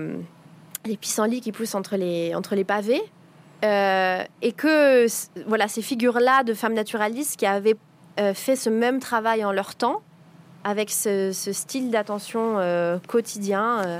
les pissenlits qui poussent entre les, entre les pavés. et que voilà ces figures-là de femmes naturalistes qui avaient fait ce même travail en leur temps, avec ce, style d'attention euh, quotidien euh,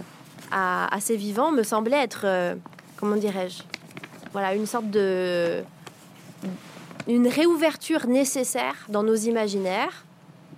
à, ces vivants, me semblait être, euh, comment dirais-je, voilà, une sorte de. une réouverture nécessaire dans nos imaginaires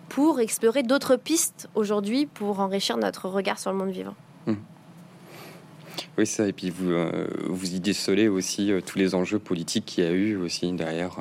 pour explorer d'autres pistes aujourd'hui pour enrichir notre regard sur le monde vivant. Mmh. Oui, ça. Et puis vous, vous y décelez aussi tous les enjeux politiques qu'il y a eu aussi derrière,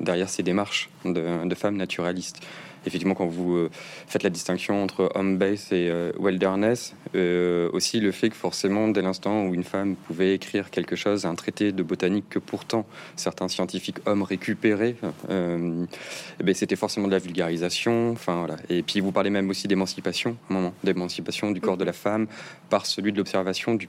derrière ces démarches de femmes naturalistes effectivement, quand vous euh, faites la distinction entre home base et euh, wilderness, euh, aussi le fait que forcément, dès l'instant où une femme pouvait écrire quelque chose, un traité de botanique que pourtant certains scientifiques hommes récupéraient, eh ben, c'était forcément de la vulgarisation. Voilà. Et puis vous parlez même aussi d'émancipation, d'émancipation du corps de la femme par celui de l'observation du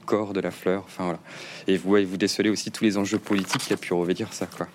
corps de la fleur. Voilà. Et vous, vous décelez aussi tous les enjeux politiques qui a pu revêtir ça. Quoi.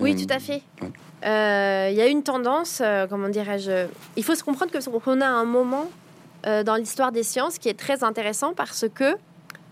Oui, tout à fait. Euh, il y a une tendance, euh, comment dirais-je Il faut se comprendre que qu'on a un moment euh, dans l'histoire des sciences qui est très intéressant parce que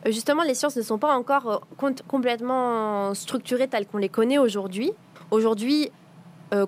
justement les sciences ne sont pas encore complètement structurées telles qu'on les connaît aujourd'hui. Aujourd'hui,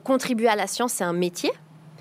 contribuer à la science, c'est un métier.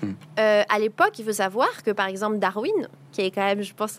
Hmm. à l'époque, il faut savoir que par exemple Darwin, qui est quand même, je pense,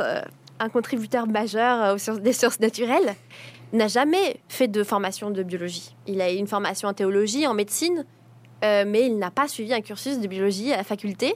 un contributeur majeur aux sciences, des sciences naturelles, n'a jamais fait de formation de biologie. Il a une formation en théologie, en médecine, euh, mais il n'a pas suivi un cursus de biologie à la faculté.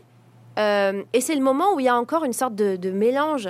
Euh, et c'est le moment où il y a encore une sorte de, mélange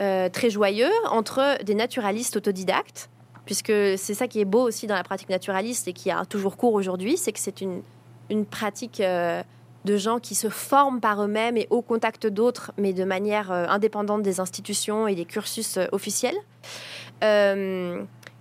euh, très joyeux entre des naturalistes autodidactes, puisque c'est ça qui est beau aussi dans la pratique naturaliste et qui a toujours cours aujourd'hui, c'est que c'est une, une pratique de gens qui se forment par eux-mêmes et au contact d'autres, mais de manière indépendante des institutions et des cursus officiels.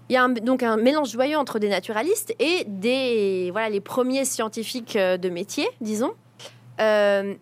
Il y a donc un mélange joyeux entre des naturalistes et des voilà les premiers scientifiques euh, de métier, disons. Euh,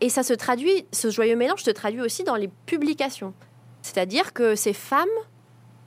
et ça se traduit, ce joyeux mélange se traduit aussi dans les publications. C'est-à-dire que ces femmes,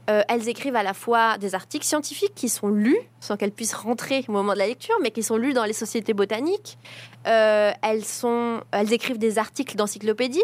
euh, elles écrivent à la fois des articles scientifiques qui sont lus, sans qu'elles puissent rentrer au moment de la lecture, mais qui sont lus dans les sociétés botaniques. elles, sont, elles écrivent des articles d'encyclopédie.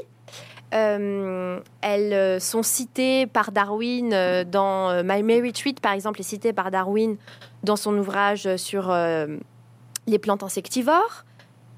Euh, elles euh, sont citées par Darwin euh, dans My Mary Treat, par exemple, est citée par Darwin dans son ouvrage sur les plantes insectivores.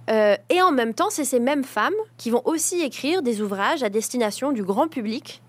et en même temps, c'est ces mêmes femmes qui vont aussi écrire des ouvrages à destination du grand public,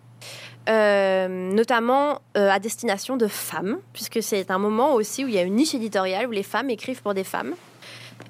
notamment à destination de femmes, puisque c'est un moment aussi où il y a une niche éditoriale où les femmes écrivent pour des femmes.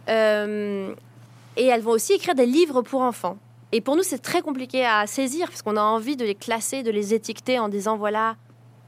et elles vont aussi écrire des livres pour enfants. Et pour nous, c'est très compliqué à saisir parce qu'on a envie de les classer, de les étiqueter en disant voilà,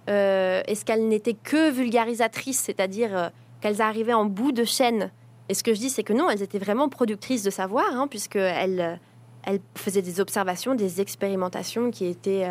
euh, est-ce qu'elles n'étaient que vulgarisatrices, c'est-à-dire euh, qu'elles arrivaient en bout de chaîne? Et ce que je dis, c'est que non, elles étaient vraiment productrices de savoir, hein, puisqu'elles euh, elles faisaient des observations, des expérimentations qui étaient,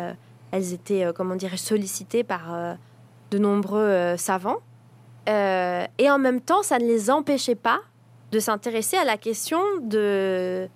elles étaient, comment dire, sollicitées par de nombreux savants. et en même temps, ça ne les empêchait pas de s'intéresser à la question de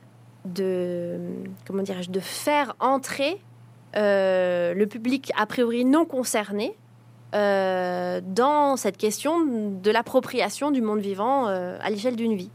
de comment dirais-je de faire entrer euh, le public a priori non concerné euh, dans cette question de l'appropriation du monde vivant euh, à l'échelle d'une vie.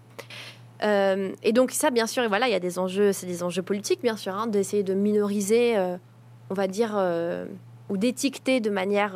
et donc ça, bien sûr, et voilà, il y a des enjeux, c'est des enjeux politiques, bien sûr, hein, d'essayer de minoriser, on va dire, ou d'étiqueter de manière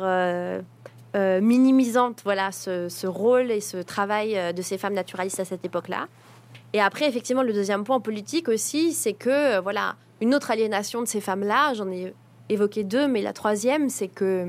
minimisante, voilà, ce, ce, rôle et ce travail de ces femmes naturalistes à cette époque-là. Et après, effectivement, le deuxième point politique aussi, c'est que, euh, voilà, une autre aliénation de ces femmes-là, j'en ai évoqué deux, mais la troisième, c'est que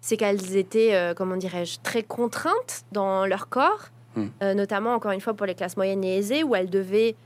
c'est qu'elles étaient, euh, comment dirais-je, très contraintes dans leur corps, hmm. euh, notamment, encore une fois, pour les classes moyennes et aisées, où elles devaient,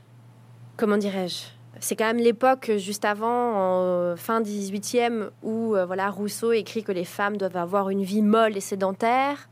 comment dirais-je, c'est quand même l'époque juste avant, en fin 18e, où voilà, Rousseau écrit que les femmes doivent avoir une vie molle et sédentaire.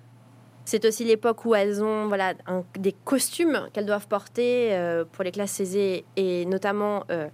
C'est aussi l'époque où elles ont voilà, des costumes qu'elles doivent porter euh, pour les classes aisées et notamment euh,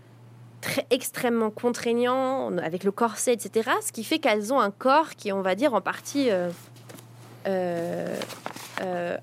très extrêmement contraignants avec le corset, etc. Ce qui fait qu'elles ont un corps qui, on va dire, en partie euh,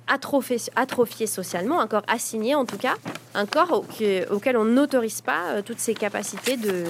atrophié, socialement, un corps assigné en tout cas, un corps auquel on n'autorise pas toutes ces capacités de,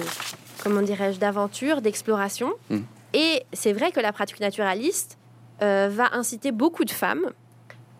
comment dirais-je, d'aventure, d'exploration. Mmh. Et c'est vrai que la pratique naturaliste va inciter beaucoup de femmes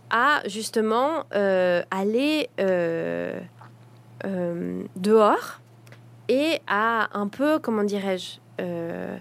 à justement aller dehors et à un peu, comment dirais-je, euh,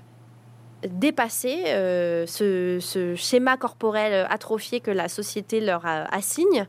dépasser euh, ce, schéma corporel atrophié que la société leur assigne.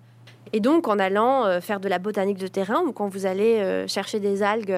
Et donc, en allant euh, faire de la botanique de terrain ou quand vous allez chercher des algues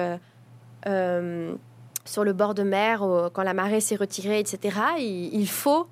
sur le bord de mer, quand la marée s'est retirée, etc., il, faut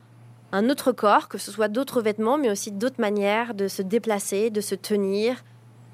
un autre corps, que ce soit d'autres vêtements, mais aussi d'autres manières de se déplacer, de se tenir.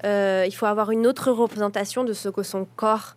il faut avoir une autre représentation de ce que son corps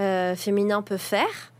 euh, féminin peut faire.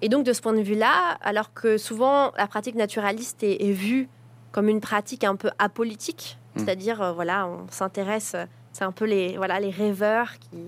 Et donc de ce point de vue-là, alors que souvent la pratique naturaliste est, vue comme une pratique un peu apolitique, hmm. c'est-à-dire euh, voilà, on s'intéresse, c'est un peu les voilà les rêveurs qui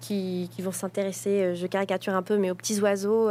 qui, vont s'intéresser, euh, je caricature un peu, mais aux petits oiseaux.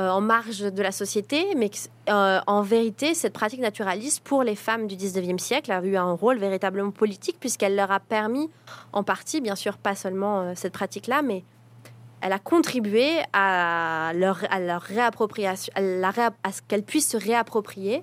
En marge de la société, mais en vérité, cette pratique naturaliste pour les femmes du 19e siècle a eu un rôle véritablement politique puisqu'elle leur a permis, en partie, bien sûr, pas seulement cette pratique-là, mais elle a contribué à leur, à leur réappropriation, à, ce qu'elles puissent se réapproprier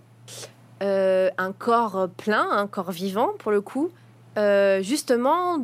euh, un corps plein, un corps vivant pour le coup, euh, justement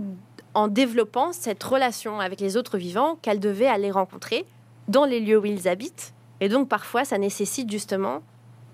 en développant cette relation avec les autres vivants qu'elles devaient aller rencontrer dans les lieux où ils habitent. Et donc parfois, ça nécessite justement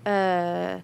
euh,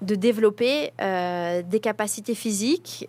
de développer des capacités physiques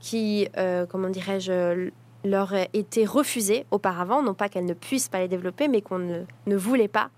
qui, comment dirais-je, leur été refusé auparavant, non pas qu'elles ne puissent pas les développer, mais qu'on ne, ne, voulait pas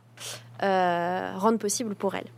euh, rendre possible pour elles.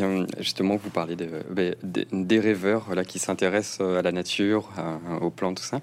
Euh, justement, vous parlez ben, des rêveurs là, qui s'intéressent euh, à la nature, aux plantes, tout ça.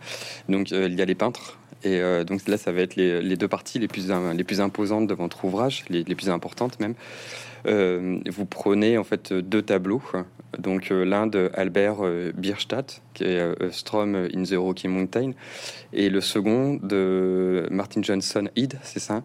Donc, il y a les peintres. Et donc là, ça va être les, deux parties les plus, imposantes de votre ouvrage, les, plus importantes même. vous prenez en fait deux tableaux donc euh, l'un de Albert euh, Bierstadt, qui est euh, Strom in the Rocky Mountain, et le second de Martin Johnson Id, c'est ça,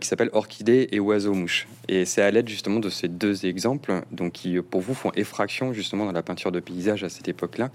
qui s'appelle Orchidée et Oiseau-mouche. Et c'est à l'aide justement de ces deux exemples, donc qui pour vous font effraction justement dans la peinture de paysage à cette époque-là,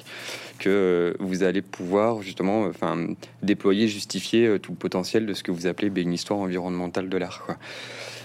que vous allez pouvoir justement enfin, déployer, justifier tout le potentiel de ce que vous appelez une histoire environnementale de l'art.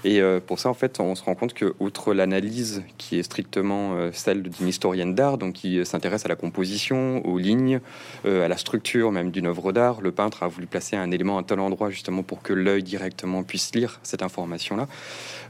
Et euh, pour ça, en fait, on se rend compte que, outre l'analyse qui est strictement euh, celle d'une historienne d'art, donc qui euh, s'intéresse à la composition, aux lignes, à la structure même d'une œuvre d'art, le peintre a voulu placer un élément à tel endroit justement pour que l'œil directement puisse lire cette information-là.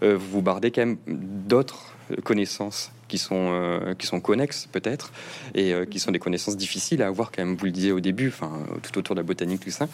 vous vous bardez quand même d'autres connaissances qui sont, euh, qui sont connexes peut-être, et euh, qui sont des connaissances difficiles à avoir, quand même, vous le disiez au début, enfin, tout autour de la botanique, tout ça.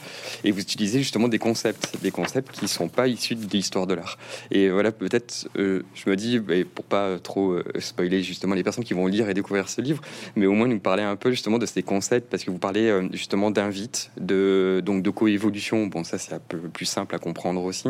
Et vous utilisez justement des concepts, des concepts qui ne sont pas issus de l'histoire de l'art. Et voilà, peut-être, euh, je me dis, pour pas trop spoiler justement les personnes qui vont lire et découvrir ce livre, mais au moins nous parler un peu justement de ces concepts, parce que vous parlez justement d'invite, de, donc de coévolution, bon ça c'est un peu plus simple à comprendre aussi,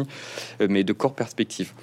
mais de corps perspective.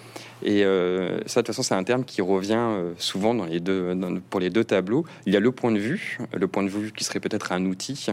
Et euh, ça, de toute façon, c'est un terme qui revient euh, souvent dans les deux, pour les deux tableaux. Il y a le point de vue, le point de vue qui serait peut-être un outil,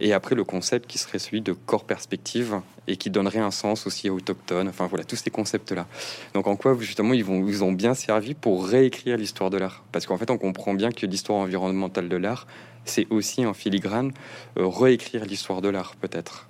et après le concept qui serait celui de corps perspective et qui donnerait un sens aussi autochtone. Enfin voilà, tous ces concepts-là. Donc en quoi justement ils, vont, ont bien servi pour réécrire l'histoire de l'art? Parce qu'en fait, on comprend bien que l'histoire environnementale de l'art, c'est aussi en filigrane euh, réécrire l'histoire de l'art peut-être.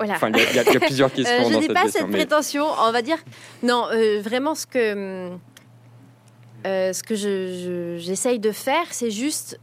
Voilà. Enfin, il y, a plusieurs questions. je n'ai pas cette prétention. On va dire, non, euh, vraiment, ce que, euh, ce que j'essaye de faire, c'est juste,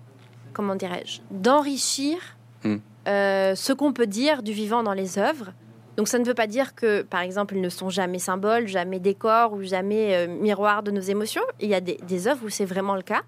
comment dirais-je, d'enrichir hmm. euh, ce qu'on peut dire du vivant dans les œuvres. Donc, ça ne veut pas dire que, par exemple, ils ne sont jamais symboles, jamais décors ou jamais miroirs de nos émotions. Il y a des, des œuvres où c'est vraiment le cas.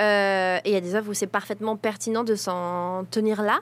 et il y a des œuvres où c'est parfaitement pertinent de s'en tenir là.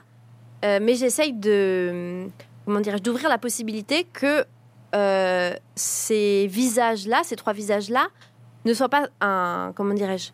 mais j'essaye de comment dirais-je, d'ouvrir la possibilité que euh, ces visages-là, ces trois visages-là, ne soient pas un, comment dirais-je,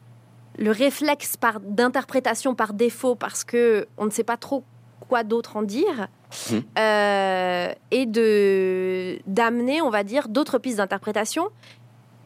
le réflexe par d'interprétation par défaut parce que on ne sait pas trop quoi d'autre en dire, mmh. euh, et de d'amener, on va dire, d'autres pistes d'interprétation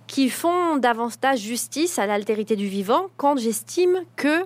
qui font davantage justice à l'altérité du vivant quand j'estime que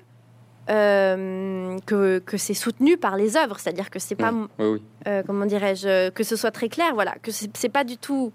euh, que, que c'est soutenu par les œuvres, c'est-à-dire que c'est pas, mmh. euh, comment dirais-je, que ce soit très clair, voilà, que c'est pas du tout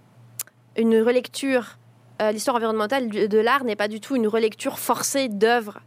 une relecture l'histoire environnementale de l'art n'est pas du tout une relecture forcée d'œuvres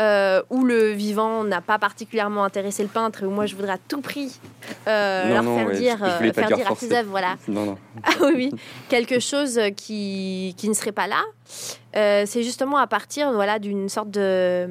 euh, où le vivant n'a pas particulièrement intéressé le peintre et où moi je voudrais à tout prix euh, leur faire dire, euh, faire dire à ses œuvres, voilà. Non, non. Ah oui, quelque chose qui, qui ne serait pas là. c'est justement à partir voilà, d'une sorte de,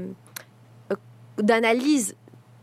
d'analyse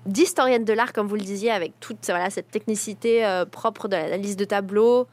d'historienne de l'art, comme vous le disiez, avec toute voilà, cette technicité propre de l'analyse de tableau,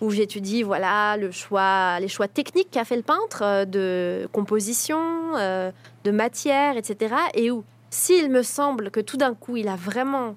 où j'étudie voilà le choix, les choix techniques qu'a fait le peintre euh, de composition, euh, de matière, etc. Et où, s'il me semble que tout d'un coup, il a vraiment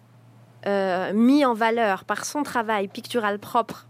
euh, mis en valeur par son travail pictural propre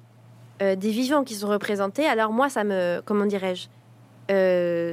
des vivants qui sont représentés, alors moi, ça me, comment dirais-je,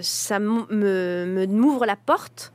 ça me m'ouvre la porte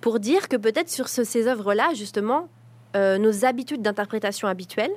pour dire que peut-être sur ces œuvres-là, justement, nos habitudes d'interprétation habituelles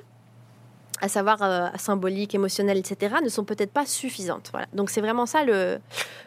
à savoir euh, symbolique, émotionnelle, etc., ne sont peut-être pas suffisantes. Voilà. Donc c'est vraiment ça le,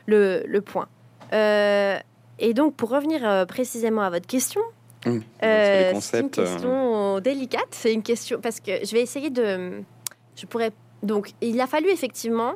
le, point. Euh, et donc pour revenir euh, précisément à votre question, mmh. c'est une question délicate. C'est une question parce que je vais essayer de. Je pourrais donc il a fallu effectivement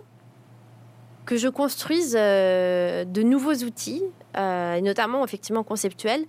que je construise de nouveaux outils, notamment effectivement conceptuels,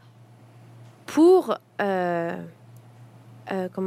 pour comment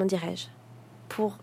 dirais-je, pour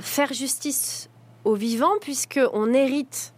faire justice au vivant, puisqu'on hérite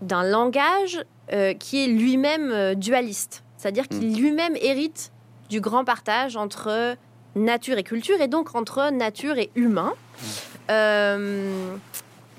d'un langage euh, qui est lui-même euh, dualiste. C'est-à-dire qu'il mm. lui-même hérite du grand partage entre nature et culture, et donc entre nature et humain. Mm. Euh,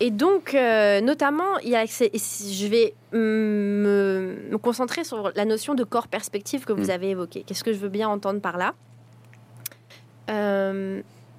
et donc, notamment, il y a, je vais me, concentrer sur la notion de corps perspective que vous mm. avez évoquée. Qu'est-ce que je veux bien entendre par là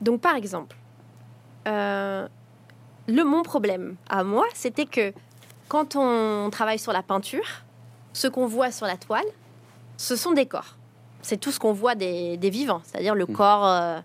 Donc, par exemple, euh, le mon problème à moi, c'était que quand on travaille sur la peinture, ce qu'on voit sur la toile, ce sont des corps. C'est tout ce qu'on voit des, vivants, c'est-à-dire le mm. corps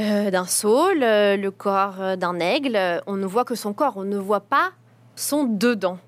euh, euh, d'un saule, le corps d'un aigle. On ne voit que son corps, on ne voit pas son dedans.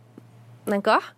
D'accord?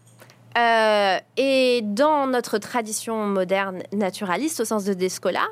Et dans notre tradition moderne naturaliste, au sens de Descola,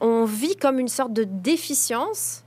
on vit comme une sorte de déficience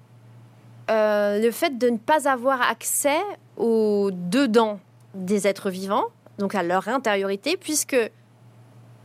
euh, le fait de ne pas avoir accès aux dedans des êtres vivants, donc à leur intériorité, puisque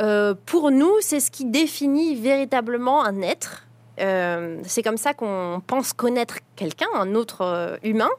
euh, pour nous, c'est ce qui définit véritablement un être. Euh, c'est comme ça qu'on pense connaître quelqu'un, un autre humain.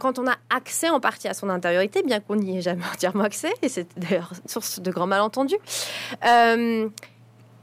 quand on a accès en partie à son intériorité, bien qu'on n'y ait jamais entièrement accès, et c'est d'ailleurs source de grands malentendus.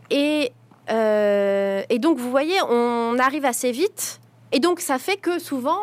et euh, donc, vous voyez, on arrive assez vite. Et donc, ça fait que souvent,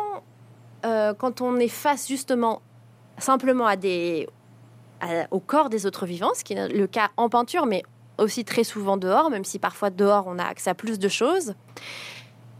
euh, quand on est face justement simplement à des, au corps des autres vivants, ce qui est le cas en peinture, mais aussi très souvent dehors, même si parfois dehors on a accès à plus de choses,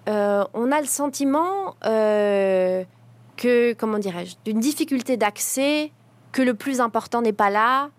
euh, on a le sentiment que, comment dirais-je, d'une difficulté d'accès, que le plus important n'est pas là.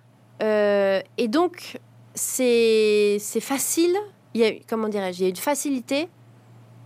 et donc, c'est facile il y a, comment dirais-je, il y a une facilité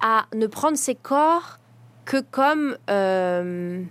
à ne prendre ces corps que comme euh,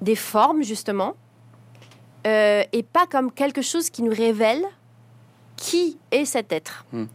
des formes, justement, euh, et pas comme quelque chose qui nous révèle qui est cet être. Hmm.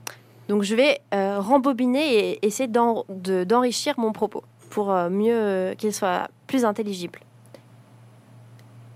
Donc je vais euh, rembobiner et essayer d'enrichir mon propos pour mieux qu'il soit plus intelligible.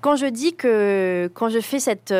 Quand je dis que quand je fais cette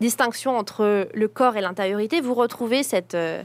distinction entre le corps et l'intériorité, vous retrouvez cette euh,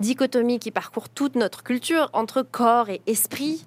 dichotomie qui parcourt toute notre culture entre corps et esprit,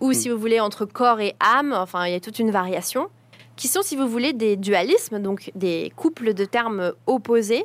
ou mm. si vous voulez entre corps et âme, enfin il y a toute une variation, qui sont si vous voulez des dualismes, donc des couples de termes opposés,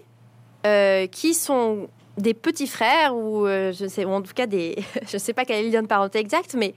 euh, qui sont des petits frères, ou euh, je en tout cas des, je ne sais pas quel est le lien de parenté exact, mais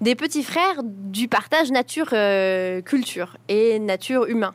des petits frères du partage nature-culture et nature-humain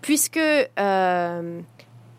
puisque euh,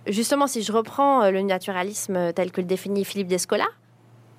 justement, si je reprends euh, le naturalisme tel que le définit Philippe Descola,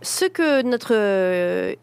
ce que notre euh,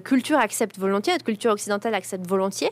culture accepte volontiers, notre culture occidentale accepte volontiers,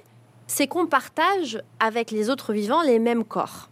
c'est qu'on partage avec les autres vivants les mêmes corps,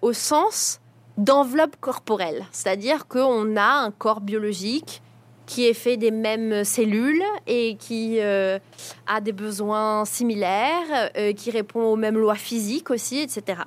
au sens d'enveloppe corporelle, c'est-à-dire qu'on a un corps biologique qui est fait des mêmes cellules et qui euh, a des besoins similaires, euh, qui répond aux mêmes lois physiques aussi, etc.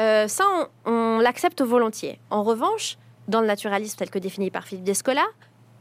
Euh, ça, on, l'accepte volontiers. En revanche, dans le naturalisme tel que défini par Philippe Descola,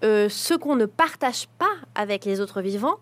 ce qu'on ne partage pas avec les autres vivants,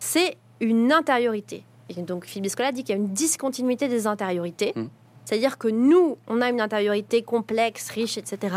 c'est une intériorité. Et donc Philippe Descola dit qu'il y a une discontinuité des intériorités. Mm. C'est-à-dire que nous, on a une intériorité complexe, riche, etc.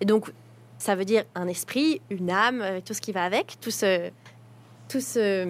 Et donc, ça veut dire un esprit, une âme, euh, tout ce qui va avec, tout ce, tout ce,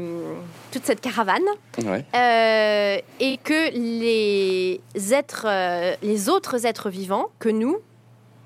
toute cette caravane. Ouais. Euh, et que les êtres, euh, les autres êtres vivants que nous,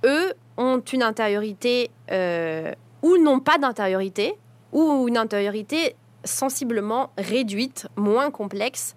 eux, ont une intériorité euh, ou n'ont pas d'intériorité, ou une intériorité sensiblement réduite, moins complexe,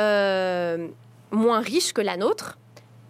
euh, moins riche que la nôtre.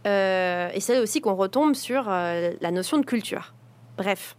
Euh, et c'est aussi qu'on retombe sur euh, la notion de culture. Bref.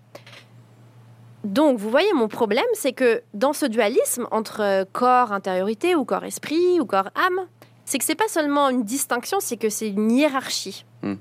Donc, vous voyez, mon problème, c'est que dans ce dualisme entre euh, corps, intériorité, ou corps-esprit, ou corps-âme, c'est que c'est pas seulement une distinction, c'est que c'est une hiérarchie. Hmm.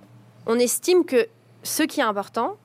On estime que ce qui est important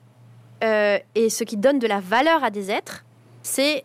et ce qui donne de la valeur à des êtres, c'est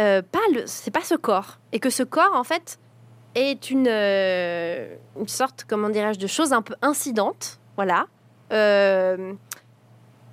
euh, pas c'est pas ce corps, et que ce corps, en fait, est une, euh, une sorte, comment dirais-je, de chose un peu incidente, voilà. Euh,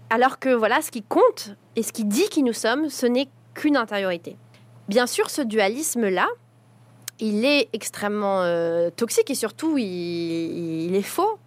alors que voilà, ce qui compte et ce qui dit qui nous sommes, ce n'est qu'une intériorité. Bien sûr, ce dualisme-là, il est extrêmement euh, toxique et surtout, il, il est faux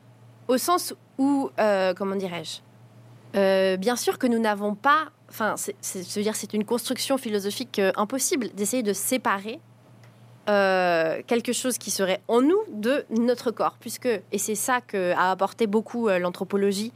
au sens où, comment dirais-je, bien sûr que nous n'avons pas, enfin, c'est, dire, c'est une construction philosophique euh, impossible d'essayer de séparer euh, quelque chose qui serait en nous de notre corps, puisque, et c'est ça que a apporté beaucoup euh, l'anthropologie,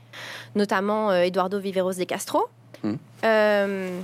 notamment euh, Eduardo Viveros de Castro. Euh,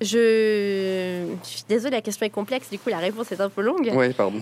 je... je suis désolée, la question est complexe, du coup la réponse est un peu longue. Ouais, pardon.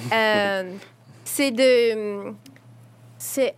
C'est de. C'est.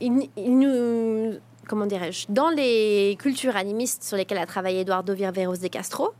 Il, il nous. Comment dirais-je Dans les cultures animistes sur lesquelles a travaillé Eduardo Viveros de Castro,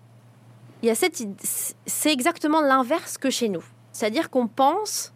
il y a cette. C'est exactement l'inverse que chez nous. C'est-à-dire qu'on pense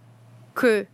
que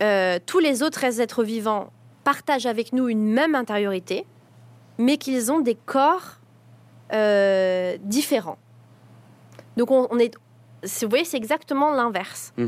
euh, tous les autres êtres vivants partagent avec nous une même intériorité, mais qu'ils ont des corps euh, différents. Donc on, on est. Vous voyez, c'est exactement l'inverse. Mm.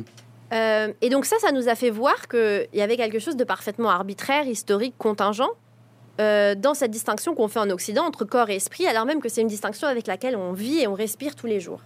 Euh, et donc ça, ça nous a fait voir qu'il y avait quelque chose de parfaitement arbitraire, historique, contingent euh, dans cette distinction qu'on fait en Occident entre corps et esprit, alors même que c'est une distinction avec laquelle on vit et on respire tous les jours.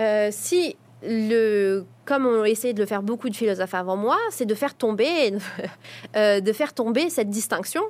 Euh, si le, comme on a essayé de le faire beaucoup de philosophes avant moi, c'est de faire tomber, euh, de faire tomber cette distinction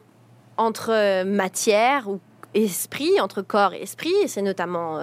entre matière ou esprit, entre corps et esprit. C'est notamment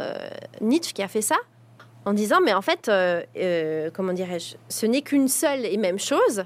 Nietzsche qui a fait ça en disant mais en fait, comment dirais-je, ce n'est qu'une seule et même chose,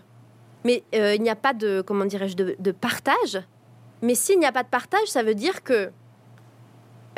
mais il n'y a pas de comment dirais-je de partage. Mais s'il n'y a pas de partage, ça veut dire que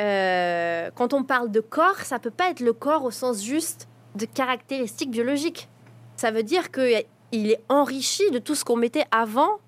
euh, quand on parle de corps, ça peut pas être le corps au sens juste de caractéristiques biologiques. Ça veut dire que il est enrichi de tout ce qu'on mettait avant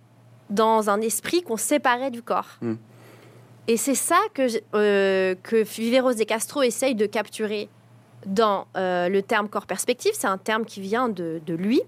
dans un esprit qu'on séparait du corps. Mm. Et c'est ça que, euh, que Viveros de Castro essaye de capturer dans euh, le terme corps perspective. C'est un terme qui vient de, de lui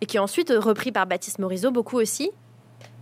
et qui est ensuite repris par Baptiste Morisot beaucoup aussi,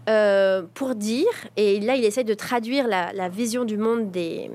euh, pour dire, et là il essaye de traduire la, vision du monde des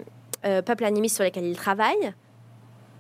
euh, peuples animistes sur lesquels il travaille,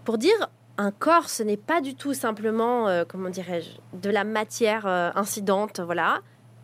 pour dire un corps, ce n'est pas du tout simplement, euh, comment dirais-je, de la matière incidente, voilà.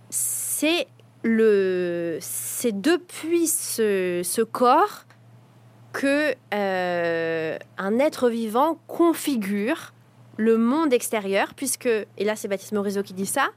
C'est le, c'est depuis ce, corps que un être vivant configure le monde extérieur, puisque, et là c'est Baptiste Morisot qui dit ça,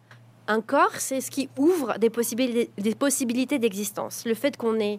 un corps, c'est ce qui ouvre des possibilités, d'existence. Le fait qu'on ait,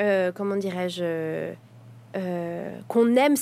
euh, comment dirais-je, euh, qu'on aime,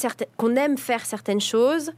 faire certaines choses,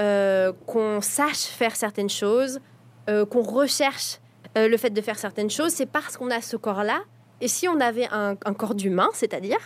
euh, qu'on sache faire certaines choses, qu'on recherche le fait de faire certaines choses, c'est parce qu'on a ce corps-là. Et si on avait un, corps d'humain, c'est-à-dire,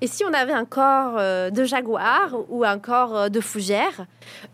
et si on avait un corps de jaguar ou un corps de fougère,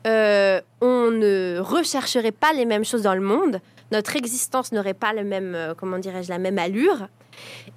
on ne rechercherait pas les mêmes choses dans le monde. Notre existence n'aurait pas le même, euh, comment dirais-je, la même allure.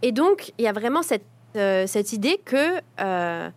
Et donc, il y a vraiment cette, euh, cette idée que, euh,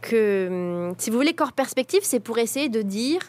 que, hum, si vous voulez, corps perspective, c'est pour essayer de dire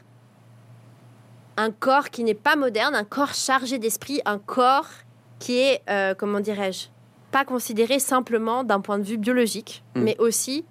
un corps qui n'est pas moderne, un corps chargé d'esprit, un corps qui est, euh, comment dirais-je, pas considéré simplement d'un point de vue biologique, Mm. mais aussi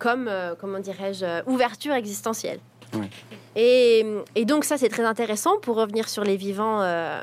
comme, comment dirais-je, ouverture existentielle. Ouais. Et, et donc ça, c'est très intéressant pour revenir sur les vivants euh,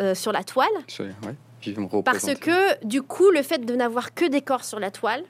euh, sur la toile, Je- ouais, parce que du coup, le fait de n'avoir que des corps sur la toile,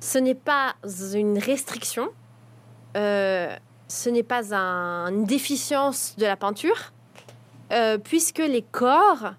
ce n'est pas une restriction, euh, ce n'est pas une déficience de la peinture, puisque les corps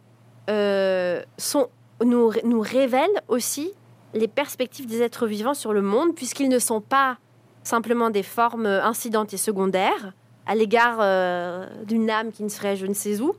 sont, nous, nous révèlent aussi les perspectives des êtres vivants sur le monde, puisqu'ils ne sont pas simplement des formes incidentes et secondaires à l'égard euh, d'une âme qui ne serait je ne sais où,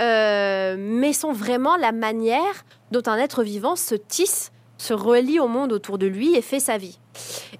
euh, mais sont vraiment la manière dont un être vivant se tisse, se relie au monde autour de lui et fait sa vie.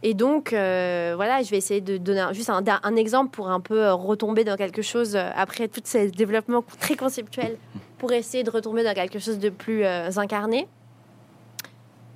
Et donc, euh, voilà, je vais essayer de donner juste un, exemple pour un peu retomber dans quelque chose, après tous ces développements très conceptuels, pour essayer de retomber dans quelque chose de plus incarné.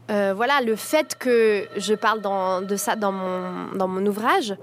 Voilà, le fait que je parle de ça dans mon, ouvrage,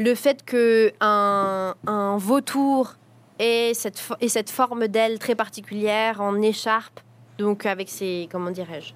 le fait que un, vautour ait cette, forme d'aile très particulière en écharpe, donc avec ses, comment dirais-je,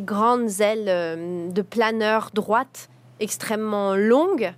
grandes ailes euh, de planeur droite extrêmement longues,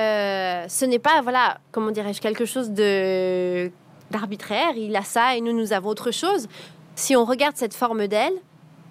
euh, ce n'est pas, voilà, comment dirais-je, quelque chose d'arbitraire. Il a ça et nous, nous avons autre chose. Si on regarde cette forme d'aile,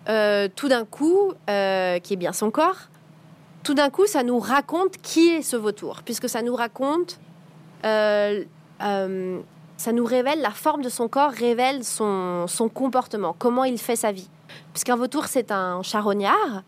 euh, tout d'un coup, qui est bien son corps, tout d'un coup, ça nous raconte qui est ce vautour, puisque ça nous raconte, euh, ça nous révèle la forme de son corps, révèle son, comportement, comment il fait sa vie. Puisqu'un vautour, c'est un charognard.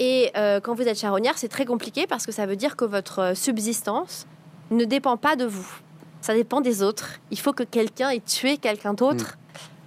Et quand vous êtes charognard, c'est très compliqué parce que ça veut dire que votre subsistance ne dépend pas de vous. Ça dépend des autres. Il faut que quelqu'un ait tué quelqu'un d'autre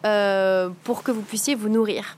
mm. pour que vous puissiez vous nourrir.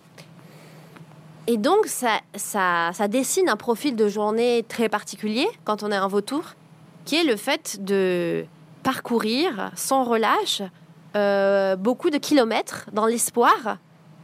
Et donc, ça, ça, dessine un profil de journée très particulier quand on est un vautour, qui est le fait de parcourir sans relâche euh, beaucoup de kilomètres dans l'espoir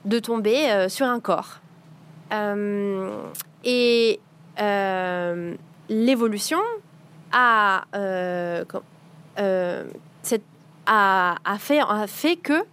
de tomber euh, sur un corps. Euh, et l'évolution a, fait, a fait que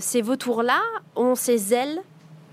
ces vautours-là ont ces ailes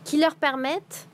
qui leur permettent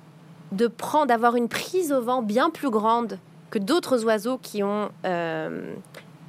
de prendre, d'avoir une prise au vent bien plus grande que d'autres oiseaux qui ont euh,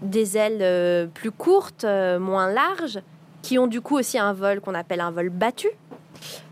des ailes euh, plus courtes, euh, moins larges, qui ont du coup aussi un vol qu'on appelle un vol battu,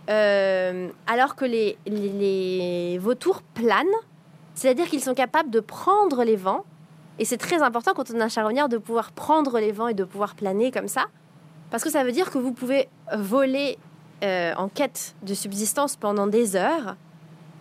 alors que les, les, vautours planent, c'est-à-dire qu'ils sont capables de prendre les vents, et c'est très important quand on est un charognard de pouvoir prendre les vents et de pouvoir planer comme ça, parce que ça veut dire que vous pouvez voler euh, en quête de subsistance pendant des heures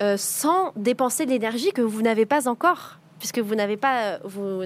euh, sans dépenser l'énergie que vous n'avez pas encore, puisque vous n'avez pas... Euh, vous,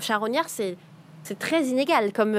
charognard, c'est c'est très inégal comme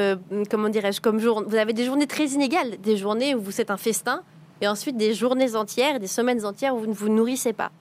comment dirais-je comme jour vous avez des journées très inégales des journées où vous êtes un festin et ensuite des journées entières des semaines entières où vous ne vous nourrissez pas.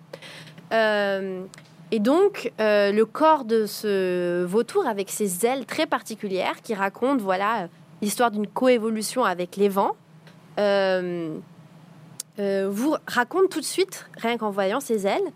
Et donc le corps de ce vautour avec ses ailes très particulières qui racontent voilà l'histoire d'une coévolution avec les vents euh, euh, vous raconte tout de suite, rien qu'en voyant ses ailes,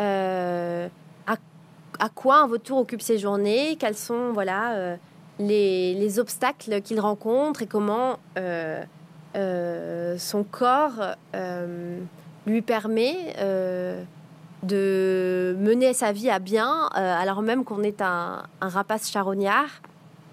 euh, à, quoi un vautour occupe ses journées, quels sont voilà les, obstacles qu'il rencontre et comment son corps lui permet de mener sa vie à bien, alors même qu'on est un, rapace charognard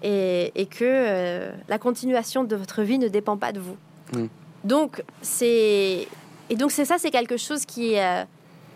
et que la continuation de votre vie ne dépend pas de vous. Mm. Donc, c'est. Et donc, c'est ça, c'est quelque chose qui est euh,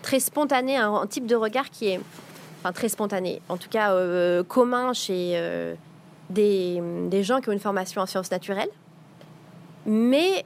très spontané, un, type de regard qui est. Enfin, très spontané, en tout cas euh, commun chez euh, des, des, gens qui ont une formation en sciences naturelles. Mais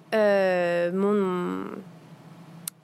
mon,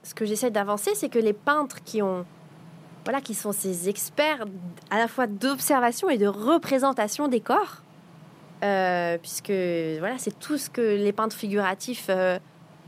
ce que j'essaie d'avancer, c'est que les peintres qui ont. Voilà, qui sont ces experts à la fois d'observation et de représentation des corps, euh, puisque voilà, c'est tout ce que les peintres figuratifs, euh,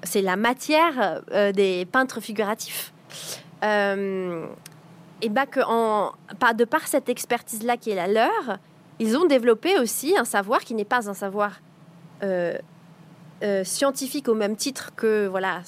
c'est la matière euh, des peintres figuratifs. et bah que en, de par cette expertise-là qui est la leur, ils ont développé aussi un savoir qui n'est pas un savoir scientifique au même titre que voilà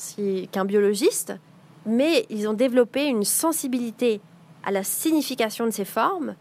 qu'un biologiste, mais ils ont développé une sensibilité à la signification de ces formes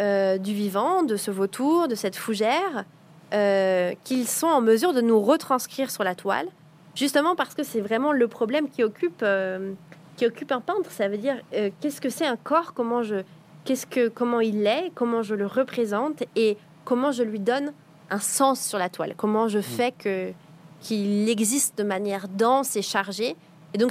euh, du vivant, de ce vautour, de cette fougère, euh, qu'ils sont en mesure de nous retranscrire sur la toile, justement parce que c'est vraiment le problème qui occupe, euh, qui occupe un peintre. Ça veut dire qu'est-ce que c'est un corps, comment, je, qu'est-ce que, comment il est, comment je le représente? Et comment je lui donne un sens sur la toile, comment je mmh. fais que, qu'il existe de manière dense et chargée? Et donc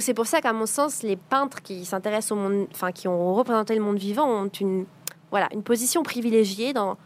c'est pour ça qu'à mon sens, les peintres qui s'intéressent au monde, enfin qui ont représenté le monde vivant ont une voilà, une position privilégiée dans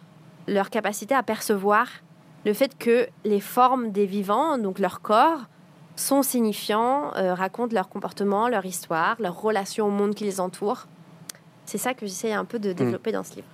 leur capacité à percevoir le fait que les formes des vivants, donc leur corps, sont signifiants, euh, racontent leur comportement, leur histoire, leur relation au monde qui les entoure. C'est ça que j'essaie un peu de développer dans ce livre.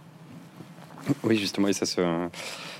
Oui, justement, et ça se,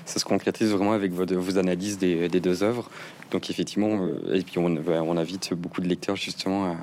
ça se concrétise vraiment avec vos, analyses des, deux œuvres. Donc effectivement, euh, et puis on, invite beaucoup de lecteurs justement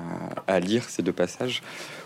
à, lire ces deux passages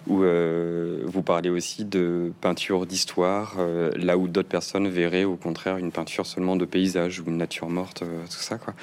où euh, vous parlez aussi de peinture d'histoire, euh, là où d'autres personnes verraient au contraire une peinture seulement de paysage ou une nature morte, tout ça quoi.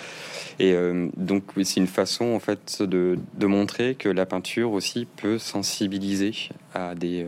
Et donc c'est une façon en fait de, montrer que la peinture aussi peut sensibiliser à des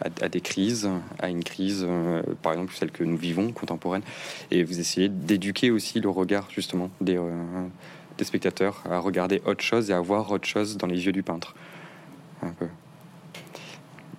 à, à, des crises, à une crise, euh, par exemple celle que nous vivons contemporaine, et vous essayez d'éduquer aussi le regard justement des, des spectateurs à regarder autre chose et à voir autre chose dans les yeux du peintre. Un peu.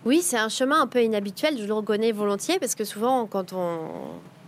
Oui, c'est un chemin un peu inhabituel, je le reconnais volontiers, parce que souvent, quand on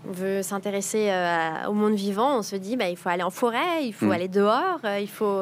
veut s'intéresser euh, au monde vivant, on se dit bah, il faut aller en forêt, il faut mmh. aller dehors, euh, il faut.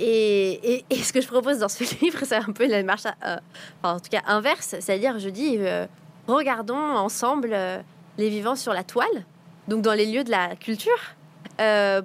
Et, ce que je propose dans ce livre, c'est un peu la démarche, euh, en tout cas inverse, c'est-à-dire je dis euh, regardons ensemble euh, les vivants sur la toile, donc dans les lieux de la culture,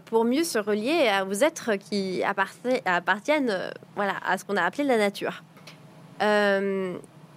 pour mieux se relier à, aux êtres qui appartiennent voilà, à ce qu'on a appelé la nature.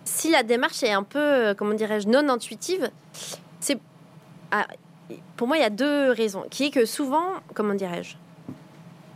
Si la démarche est un peu, comment dirais-je, non intuitive, c'est ah, pour moi il y a deux raisons. Qui est que souvent, comment dirais-je,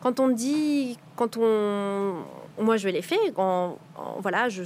quand on dit, quand on, moi je l'ai fait, quand, voilà, je,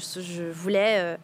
voulais, euh,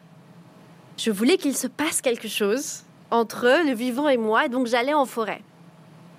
je voulais qu'il se passe quelque chose entre le vivant et moi, donc j'allais en forêt.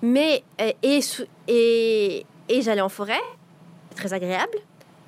Mais et et, et j'allais en forêt, très agréable.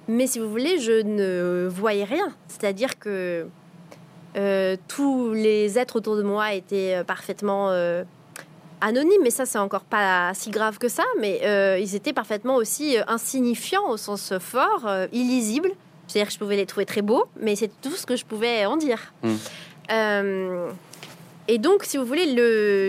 Mais si vous voulez, je ne voyais rien. C'est-à-dire que euh, tous les êtres autour de moi étaient euh, parfaitement euh, anonymes, mais ça, c'est encore pas si grave que ça. Mais euh, ils étaient parfaitement aussi euh, insignifiants au sens fort, euh, illisibles. C'est-à-dire que je pouvais les trouver très beaux, mais c'est tout ce que je pouvais en dire. Mmh. et donc, si vous voulez,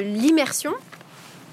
l'immersion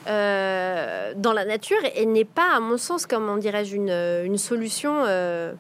euh, dans la nature et n'est pas, à mon sens, comment dirais-je, une, une, solution, euh,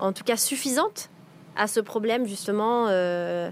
en tout cas suffisante, à ce problème justement euh,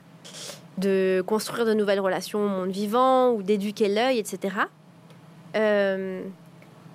de construire de nouvelles relations au monde vivant ou d'éduquer l'œil, etc. Euh,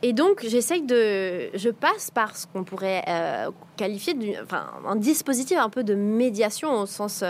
et donc, j'essaye de. Je passe par ce qu'on pourrait euh, qualifier d'un enfin, un dispositif un peu de médiation au sens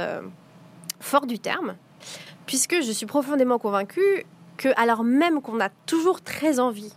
fort du terme, puisque je suis profondément convaincue que, alors même qu'on a toujours très envie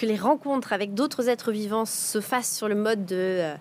que les rencontres avec d'autres êtres vivants se fassent sur le mode de euh,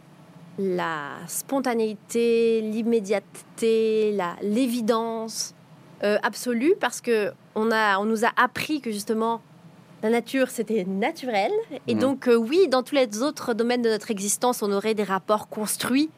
la spontanéité, l'immédiateté, l'évidence euh, absolue, parce que on, a, on nous a appris que justement la nature c'était naturel, et mmh. donc euh, oui, dans tous les autres domaines de notre existence, on aurait des rapports construits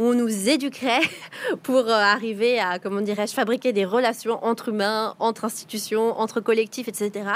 on nous éduquerait pour euh, arriver à, comment dirais-je, fabriquer des relations entre humains, entre institutions, entre collectifs, etc.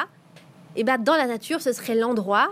Et bien, dans la nature, ce serait l'endroit,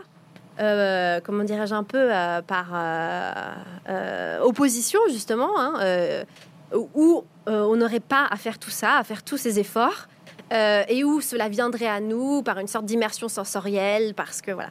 euh, comment dirais-je, un peu euh, par euh, opposition, justement, hein, où on n'aurait pas à faire tout ça, à faire tous ces efforts. et où cela viendrait à nous par une sorte d'immersion sensorielle, parce que voilà.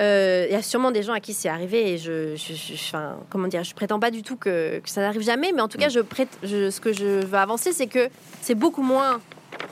Il y a sûrement des gens à qui c'est arrivé et je, je, je, enfin, comment dire, je prétends pas du tout que, que ça n'arrive jamais, mais en tout cas, je prête, je, ce que je veux avancer, c'est que c'est beaucoup moins,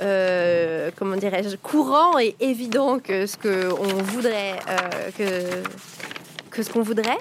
euh, comment dirais-je, courant et évident que ce que on voudrait, euh, que ce qu'on voudrait,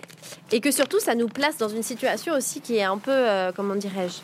et que surtout, ça nous place dans une situation aussi qui est un peu, euh, comment dirais-je.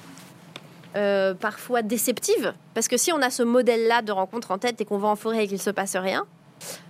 Parfois déceptive. Parce que si on a ce modèle là de rencontre en tête et qu'on va en forêt et qu'il se passe rien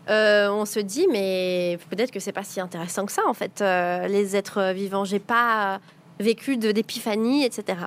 on se dit mais peut-être que c'est pas si intéressant que ça en fait. Les êtres vivants j'ai pas vécu d'épiphanie etc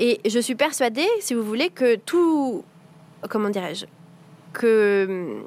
et je suis persuadée si vous voulez que tout comment dirais-je que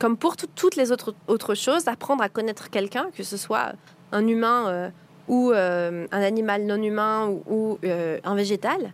comme pour tout, toutes les autres choses apprendre à connaître quelqu'un que ce soit un humain euh, ou euh, un animal non humain ou, euh, un végétal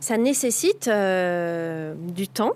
ça nécessite du temps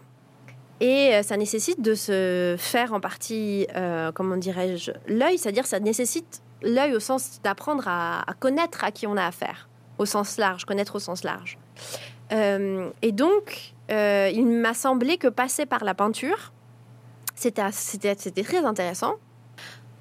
et ça nécessite de se faire en partie, comment dirais-je, l'œil, c'est-à-dire ça nécessite l'œil au sens d'apprendre à, connaître à qui on a affaire, au sens large, connaître au sens large. Euh, et donc, euh, il m'a semblé que passer par la peinture, c'était très intéressant,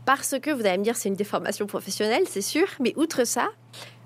parce que, vous allez me dire, c'est une déformation professionnelle, c'est sûr, mais outre ça,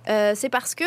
euh, c'est parce que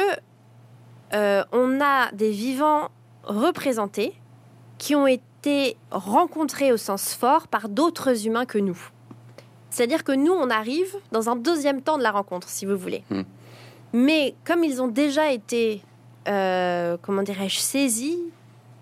on a des vivants représentés qui ont été rencontrés au sens fort par d'autres humains que nous. C'est-à-dire que nous, on arrive dans un deuxième temps de la rencontre, si vous voulez. Hmm. Mais comme ils ont déjà été, euh, comment dirais-je, saisis,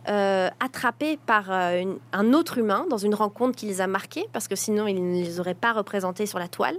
euh, attrapés par euh, un autre humain dans une rencontre qui les a marqués, parce que sinon ils ne les auraient pas représentés sur la toile,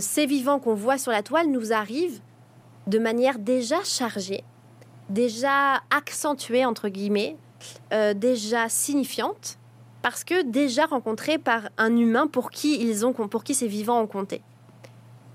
ces vivants qu'on voit sur la toile nous arrivent de manière déjà chargée, déjà accentuée, entre guillemets, déjà signifiante, parce que déjà rencontrés par un humain pour qui, ils ont, pour qui ces vivants ont compté.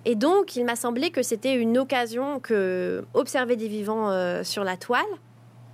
Et donc, il m'a semblé que c'était une occasion que observer des vivants euh, sur la toile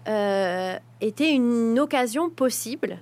euh, était une occasion possible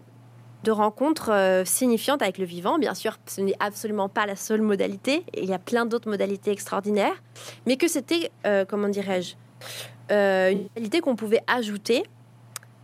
de rencontre euh, signifiante avec le vivant. Bien sûr, ce n'est absolument pas la seule modalité. Il y a plein d'autres modalités extraordinaires, mais que c'était, comment dirais-je, une modalité qu'on pouvait ajouter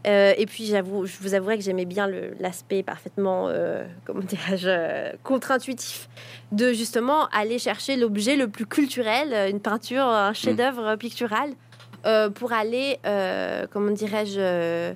euh, et puis, j'avoue, je vous avouerai que j'aimais bien l'aspect parfaitement, euh, comment dirais-je, euh, contre-intuitif de justement aller chercher l'objet le plus culturel, une peinture, un chef-d'œuvre pictural, pour aller, comment dirais-je,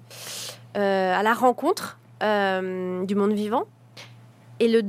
à la rencontre du monde vivant. Et, le,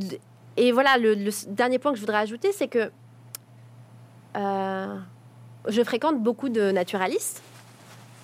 et voilà, le, le dernier point que je voudrais ajouter, c'est que je fréquente beaucoup de naturalistes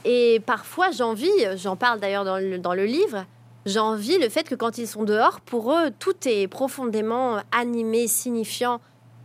et parfois, j'envie, j'en parle d'ailleurs dans le, dans le livre, j'envie le fait que quand ils sont dehors, pour eux, tout est profondément animé, signifiant.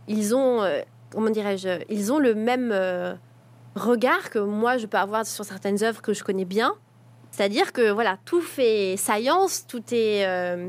Ils ont, euh, comment dirais-je, ils ont le même euh, regard que moi je peux avoir sur certaines œuvres que je connais bien. C'est-à-dire que voilà, tout fait science, tout est. Euh,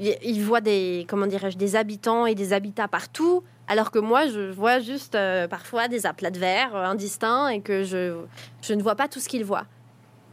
ils voient des, comment dirais-je, des habitants et des habitats partout. Alors que moi, je vois juste euh, parfois des aplats de verre euh, indistincts et que je, ne vois pas tout ce qu'ils voient.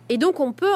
Et donc, on peut.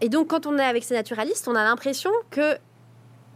Et donc, quand on est avec ces naturalistes, on a l'impression que.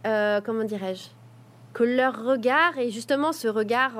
Euh, comment dirais-je Que leur regard, et justement ce regard.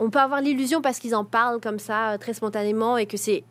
on peut avoir l'illusion parce qu'ils en parlent comme ça, très spontanément, et que c'est.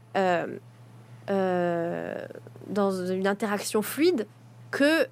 dans une interaction fluide, que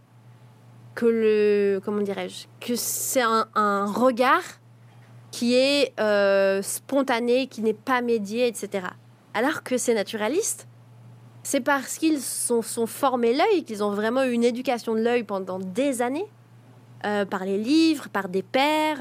que le comment dirais-je que c'est un, regard qui est euh, spontané, qui n'est pas médié, etc. Alors que c'est naturaliste, c'est parce qu'ils sont, sont formés l'œil, qu'ils ont vraiment eu une éducation de l'œil pendant des années, euh, par les livres, par des pères,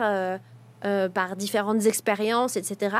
euh, par différentes expériences, etc.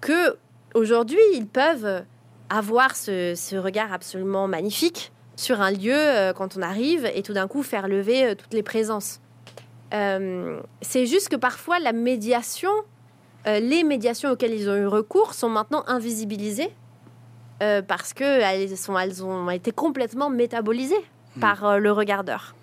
Que aujourd'hui ils peuvent avoir ce regard absolument magnifique sur un lieu euh, quand on arrive et tout d'un coup faire lever euh, toutes les présences. Euh, c'est juste que parfois la médiation, les médiations auxquelles ils ont eu recours sont maintenant invisibilisées parce qu'elles elles ont été complètement métabolisées mmh. par le regardeur.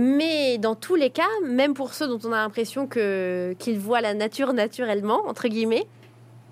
Mais dans tous les cas, même pour ceux dont on a l'impression que, qu'ils voient la nature naturellement, entre guillemets,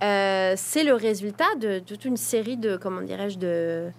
c'est le résultat de toute une série de, comment dirais-je, de,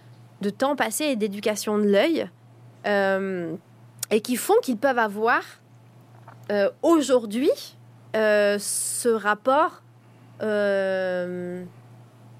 de temps passé et d'éducation de l'œil, euh, et qui font qu'ils peuvent avoir euh, aujourd'hui euh, ce rapport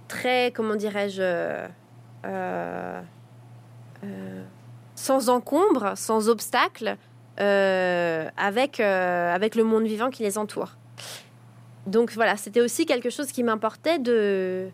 très, comment dirais-je, sans encombre, sans obstacle, avec, avec le monde vivant qui les entoure. Donc voilà, c'était aussi quelque chose qui m'importait de,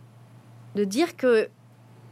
de dire que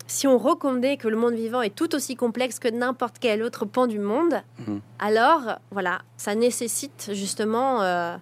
si on reconnaît que le monde vivant est tout aussi complexe que n'importe quel autre pan du monde, mhm. alors voilà, ça nécessite justement euh,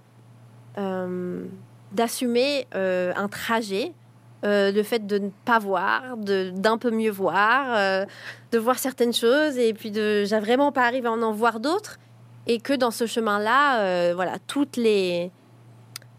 euh, d'assumer euh, un trajet, le fait de ne pas voir, d'un peu mieux voir, de voir certaines choses et puis de j'ai vraiment pas arrivé à en voir d'autres, et que dans ce chemin-là, voilà, toutes les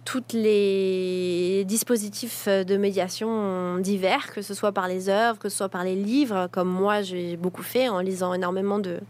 tous les dispositifs de médiation divers, que ce soit par les œuvres, que ce soit par les livres, comme moi j'ai beaucoup fait en lisant énormément de,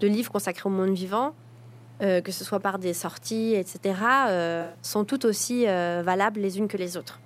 livres consacrés au monde vivant, euh, que ce soit par des sorties, etc., euh, sont tout aussi euh, valables les unes que les autres.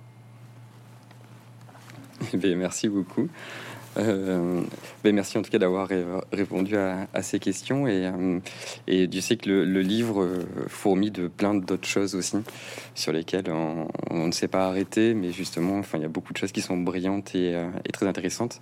Eh merci beaucoup. Euh, ben merci en tout cas d'avoir répondu à, ces questions et, euh, et Dieu que le, livre euh, fourmille de plein d'autres choses aussi sur lesquelles on, ne s'est pas arrêté, mais justement, enfin, il y a beaucoup de choses qui sont brillantes et, et très intéressantes.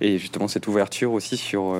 Et justement, cette ouverture aussi sur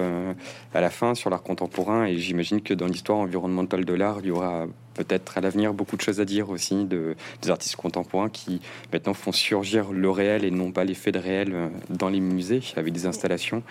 à la fin sur l'art contemporain et j'imagine que dans l'histoire environnementale de l'art, il y aura peut-être à l'avenir beaucoup de choses à dire aussi de, des artistes contemporains qui maintenant font surgir le réel et non pas l'effet de réel euh, dans les musées avec des installations.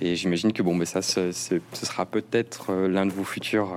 Et j'imagine que bon, mais ça, ce, sera peut-être euh, l'un de vos futurs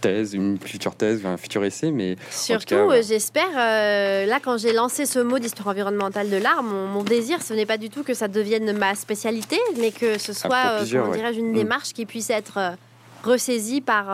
thèse, une future thèse, un futur essai, mais surtout, euh, j'espère. Euh, là, quand j'ai lancé ce mot d'histoire environnementale de l'art, mon, désir, ce n'est pas du tout que ça devienne ma spécialité, mais que ce soit, euh, comment dirais-je, une mm. démarche qui puisse être ressaisie par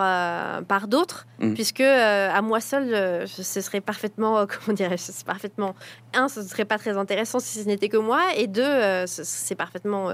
par d'autres, mm. puisque à moi seul, ce serait parfaitement, comment dirais-je, parfaitement un, ce serait pas très intéressant si ce n'était que moi, et deux, c'est parfaitement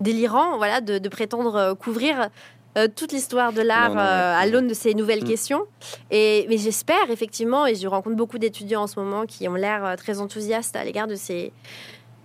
délirant, voilà, de, de prétendre couvrir euh, toute l'histoire de l'art euh, à l'aune de ces nouvelles mm. questions. Et, mais j'espère effectivement, et je rencontre beaucoup d'étudiants en ce moment qui ont l'air euh, très enthousiastes à l'égard de ces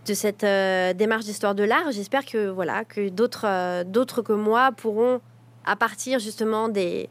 de cette démarche d'histoire de l'art. J'espère que voilà que d'autres d'autres que moi pourront à partir justement des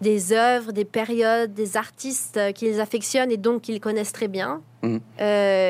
des œuvres, des périodes, des artistes qu'ils affectionnent et donc qu'ils connaissent très bien, mm.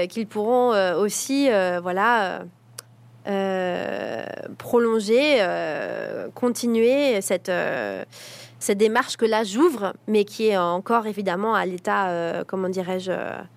qu'ils pourront aussi voilà euh, prolonger, euh, continuer cette, euh, cette démarche que là j'ouvre, mais qui est encore évidemment à l'état, comment dirais-je,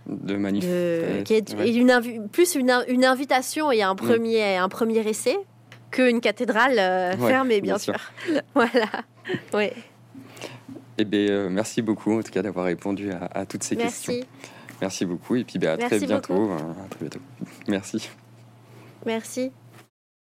de manifeste, qui est une plus une, une, invitation et un mm. premier, un premier essai qu'une cathédrale fermée, bien, sûr. voilà. Oui. Eh bien, merci beaucoup en tout cas d'avoir répondu à, toutes ces questions. Merci beaucoup et puis ben, à, très bientôt, à très bientôt. Merci. Merci.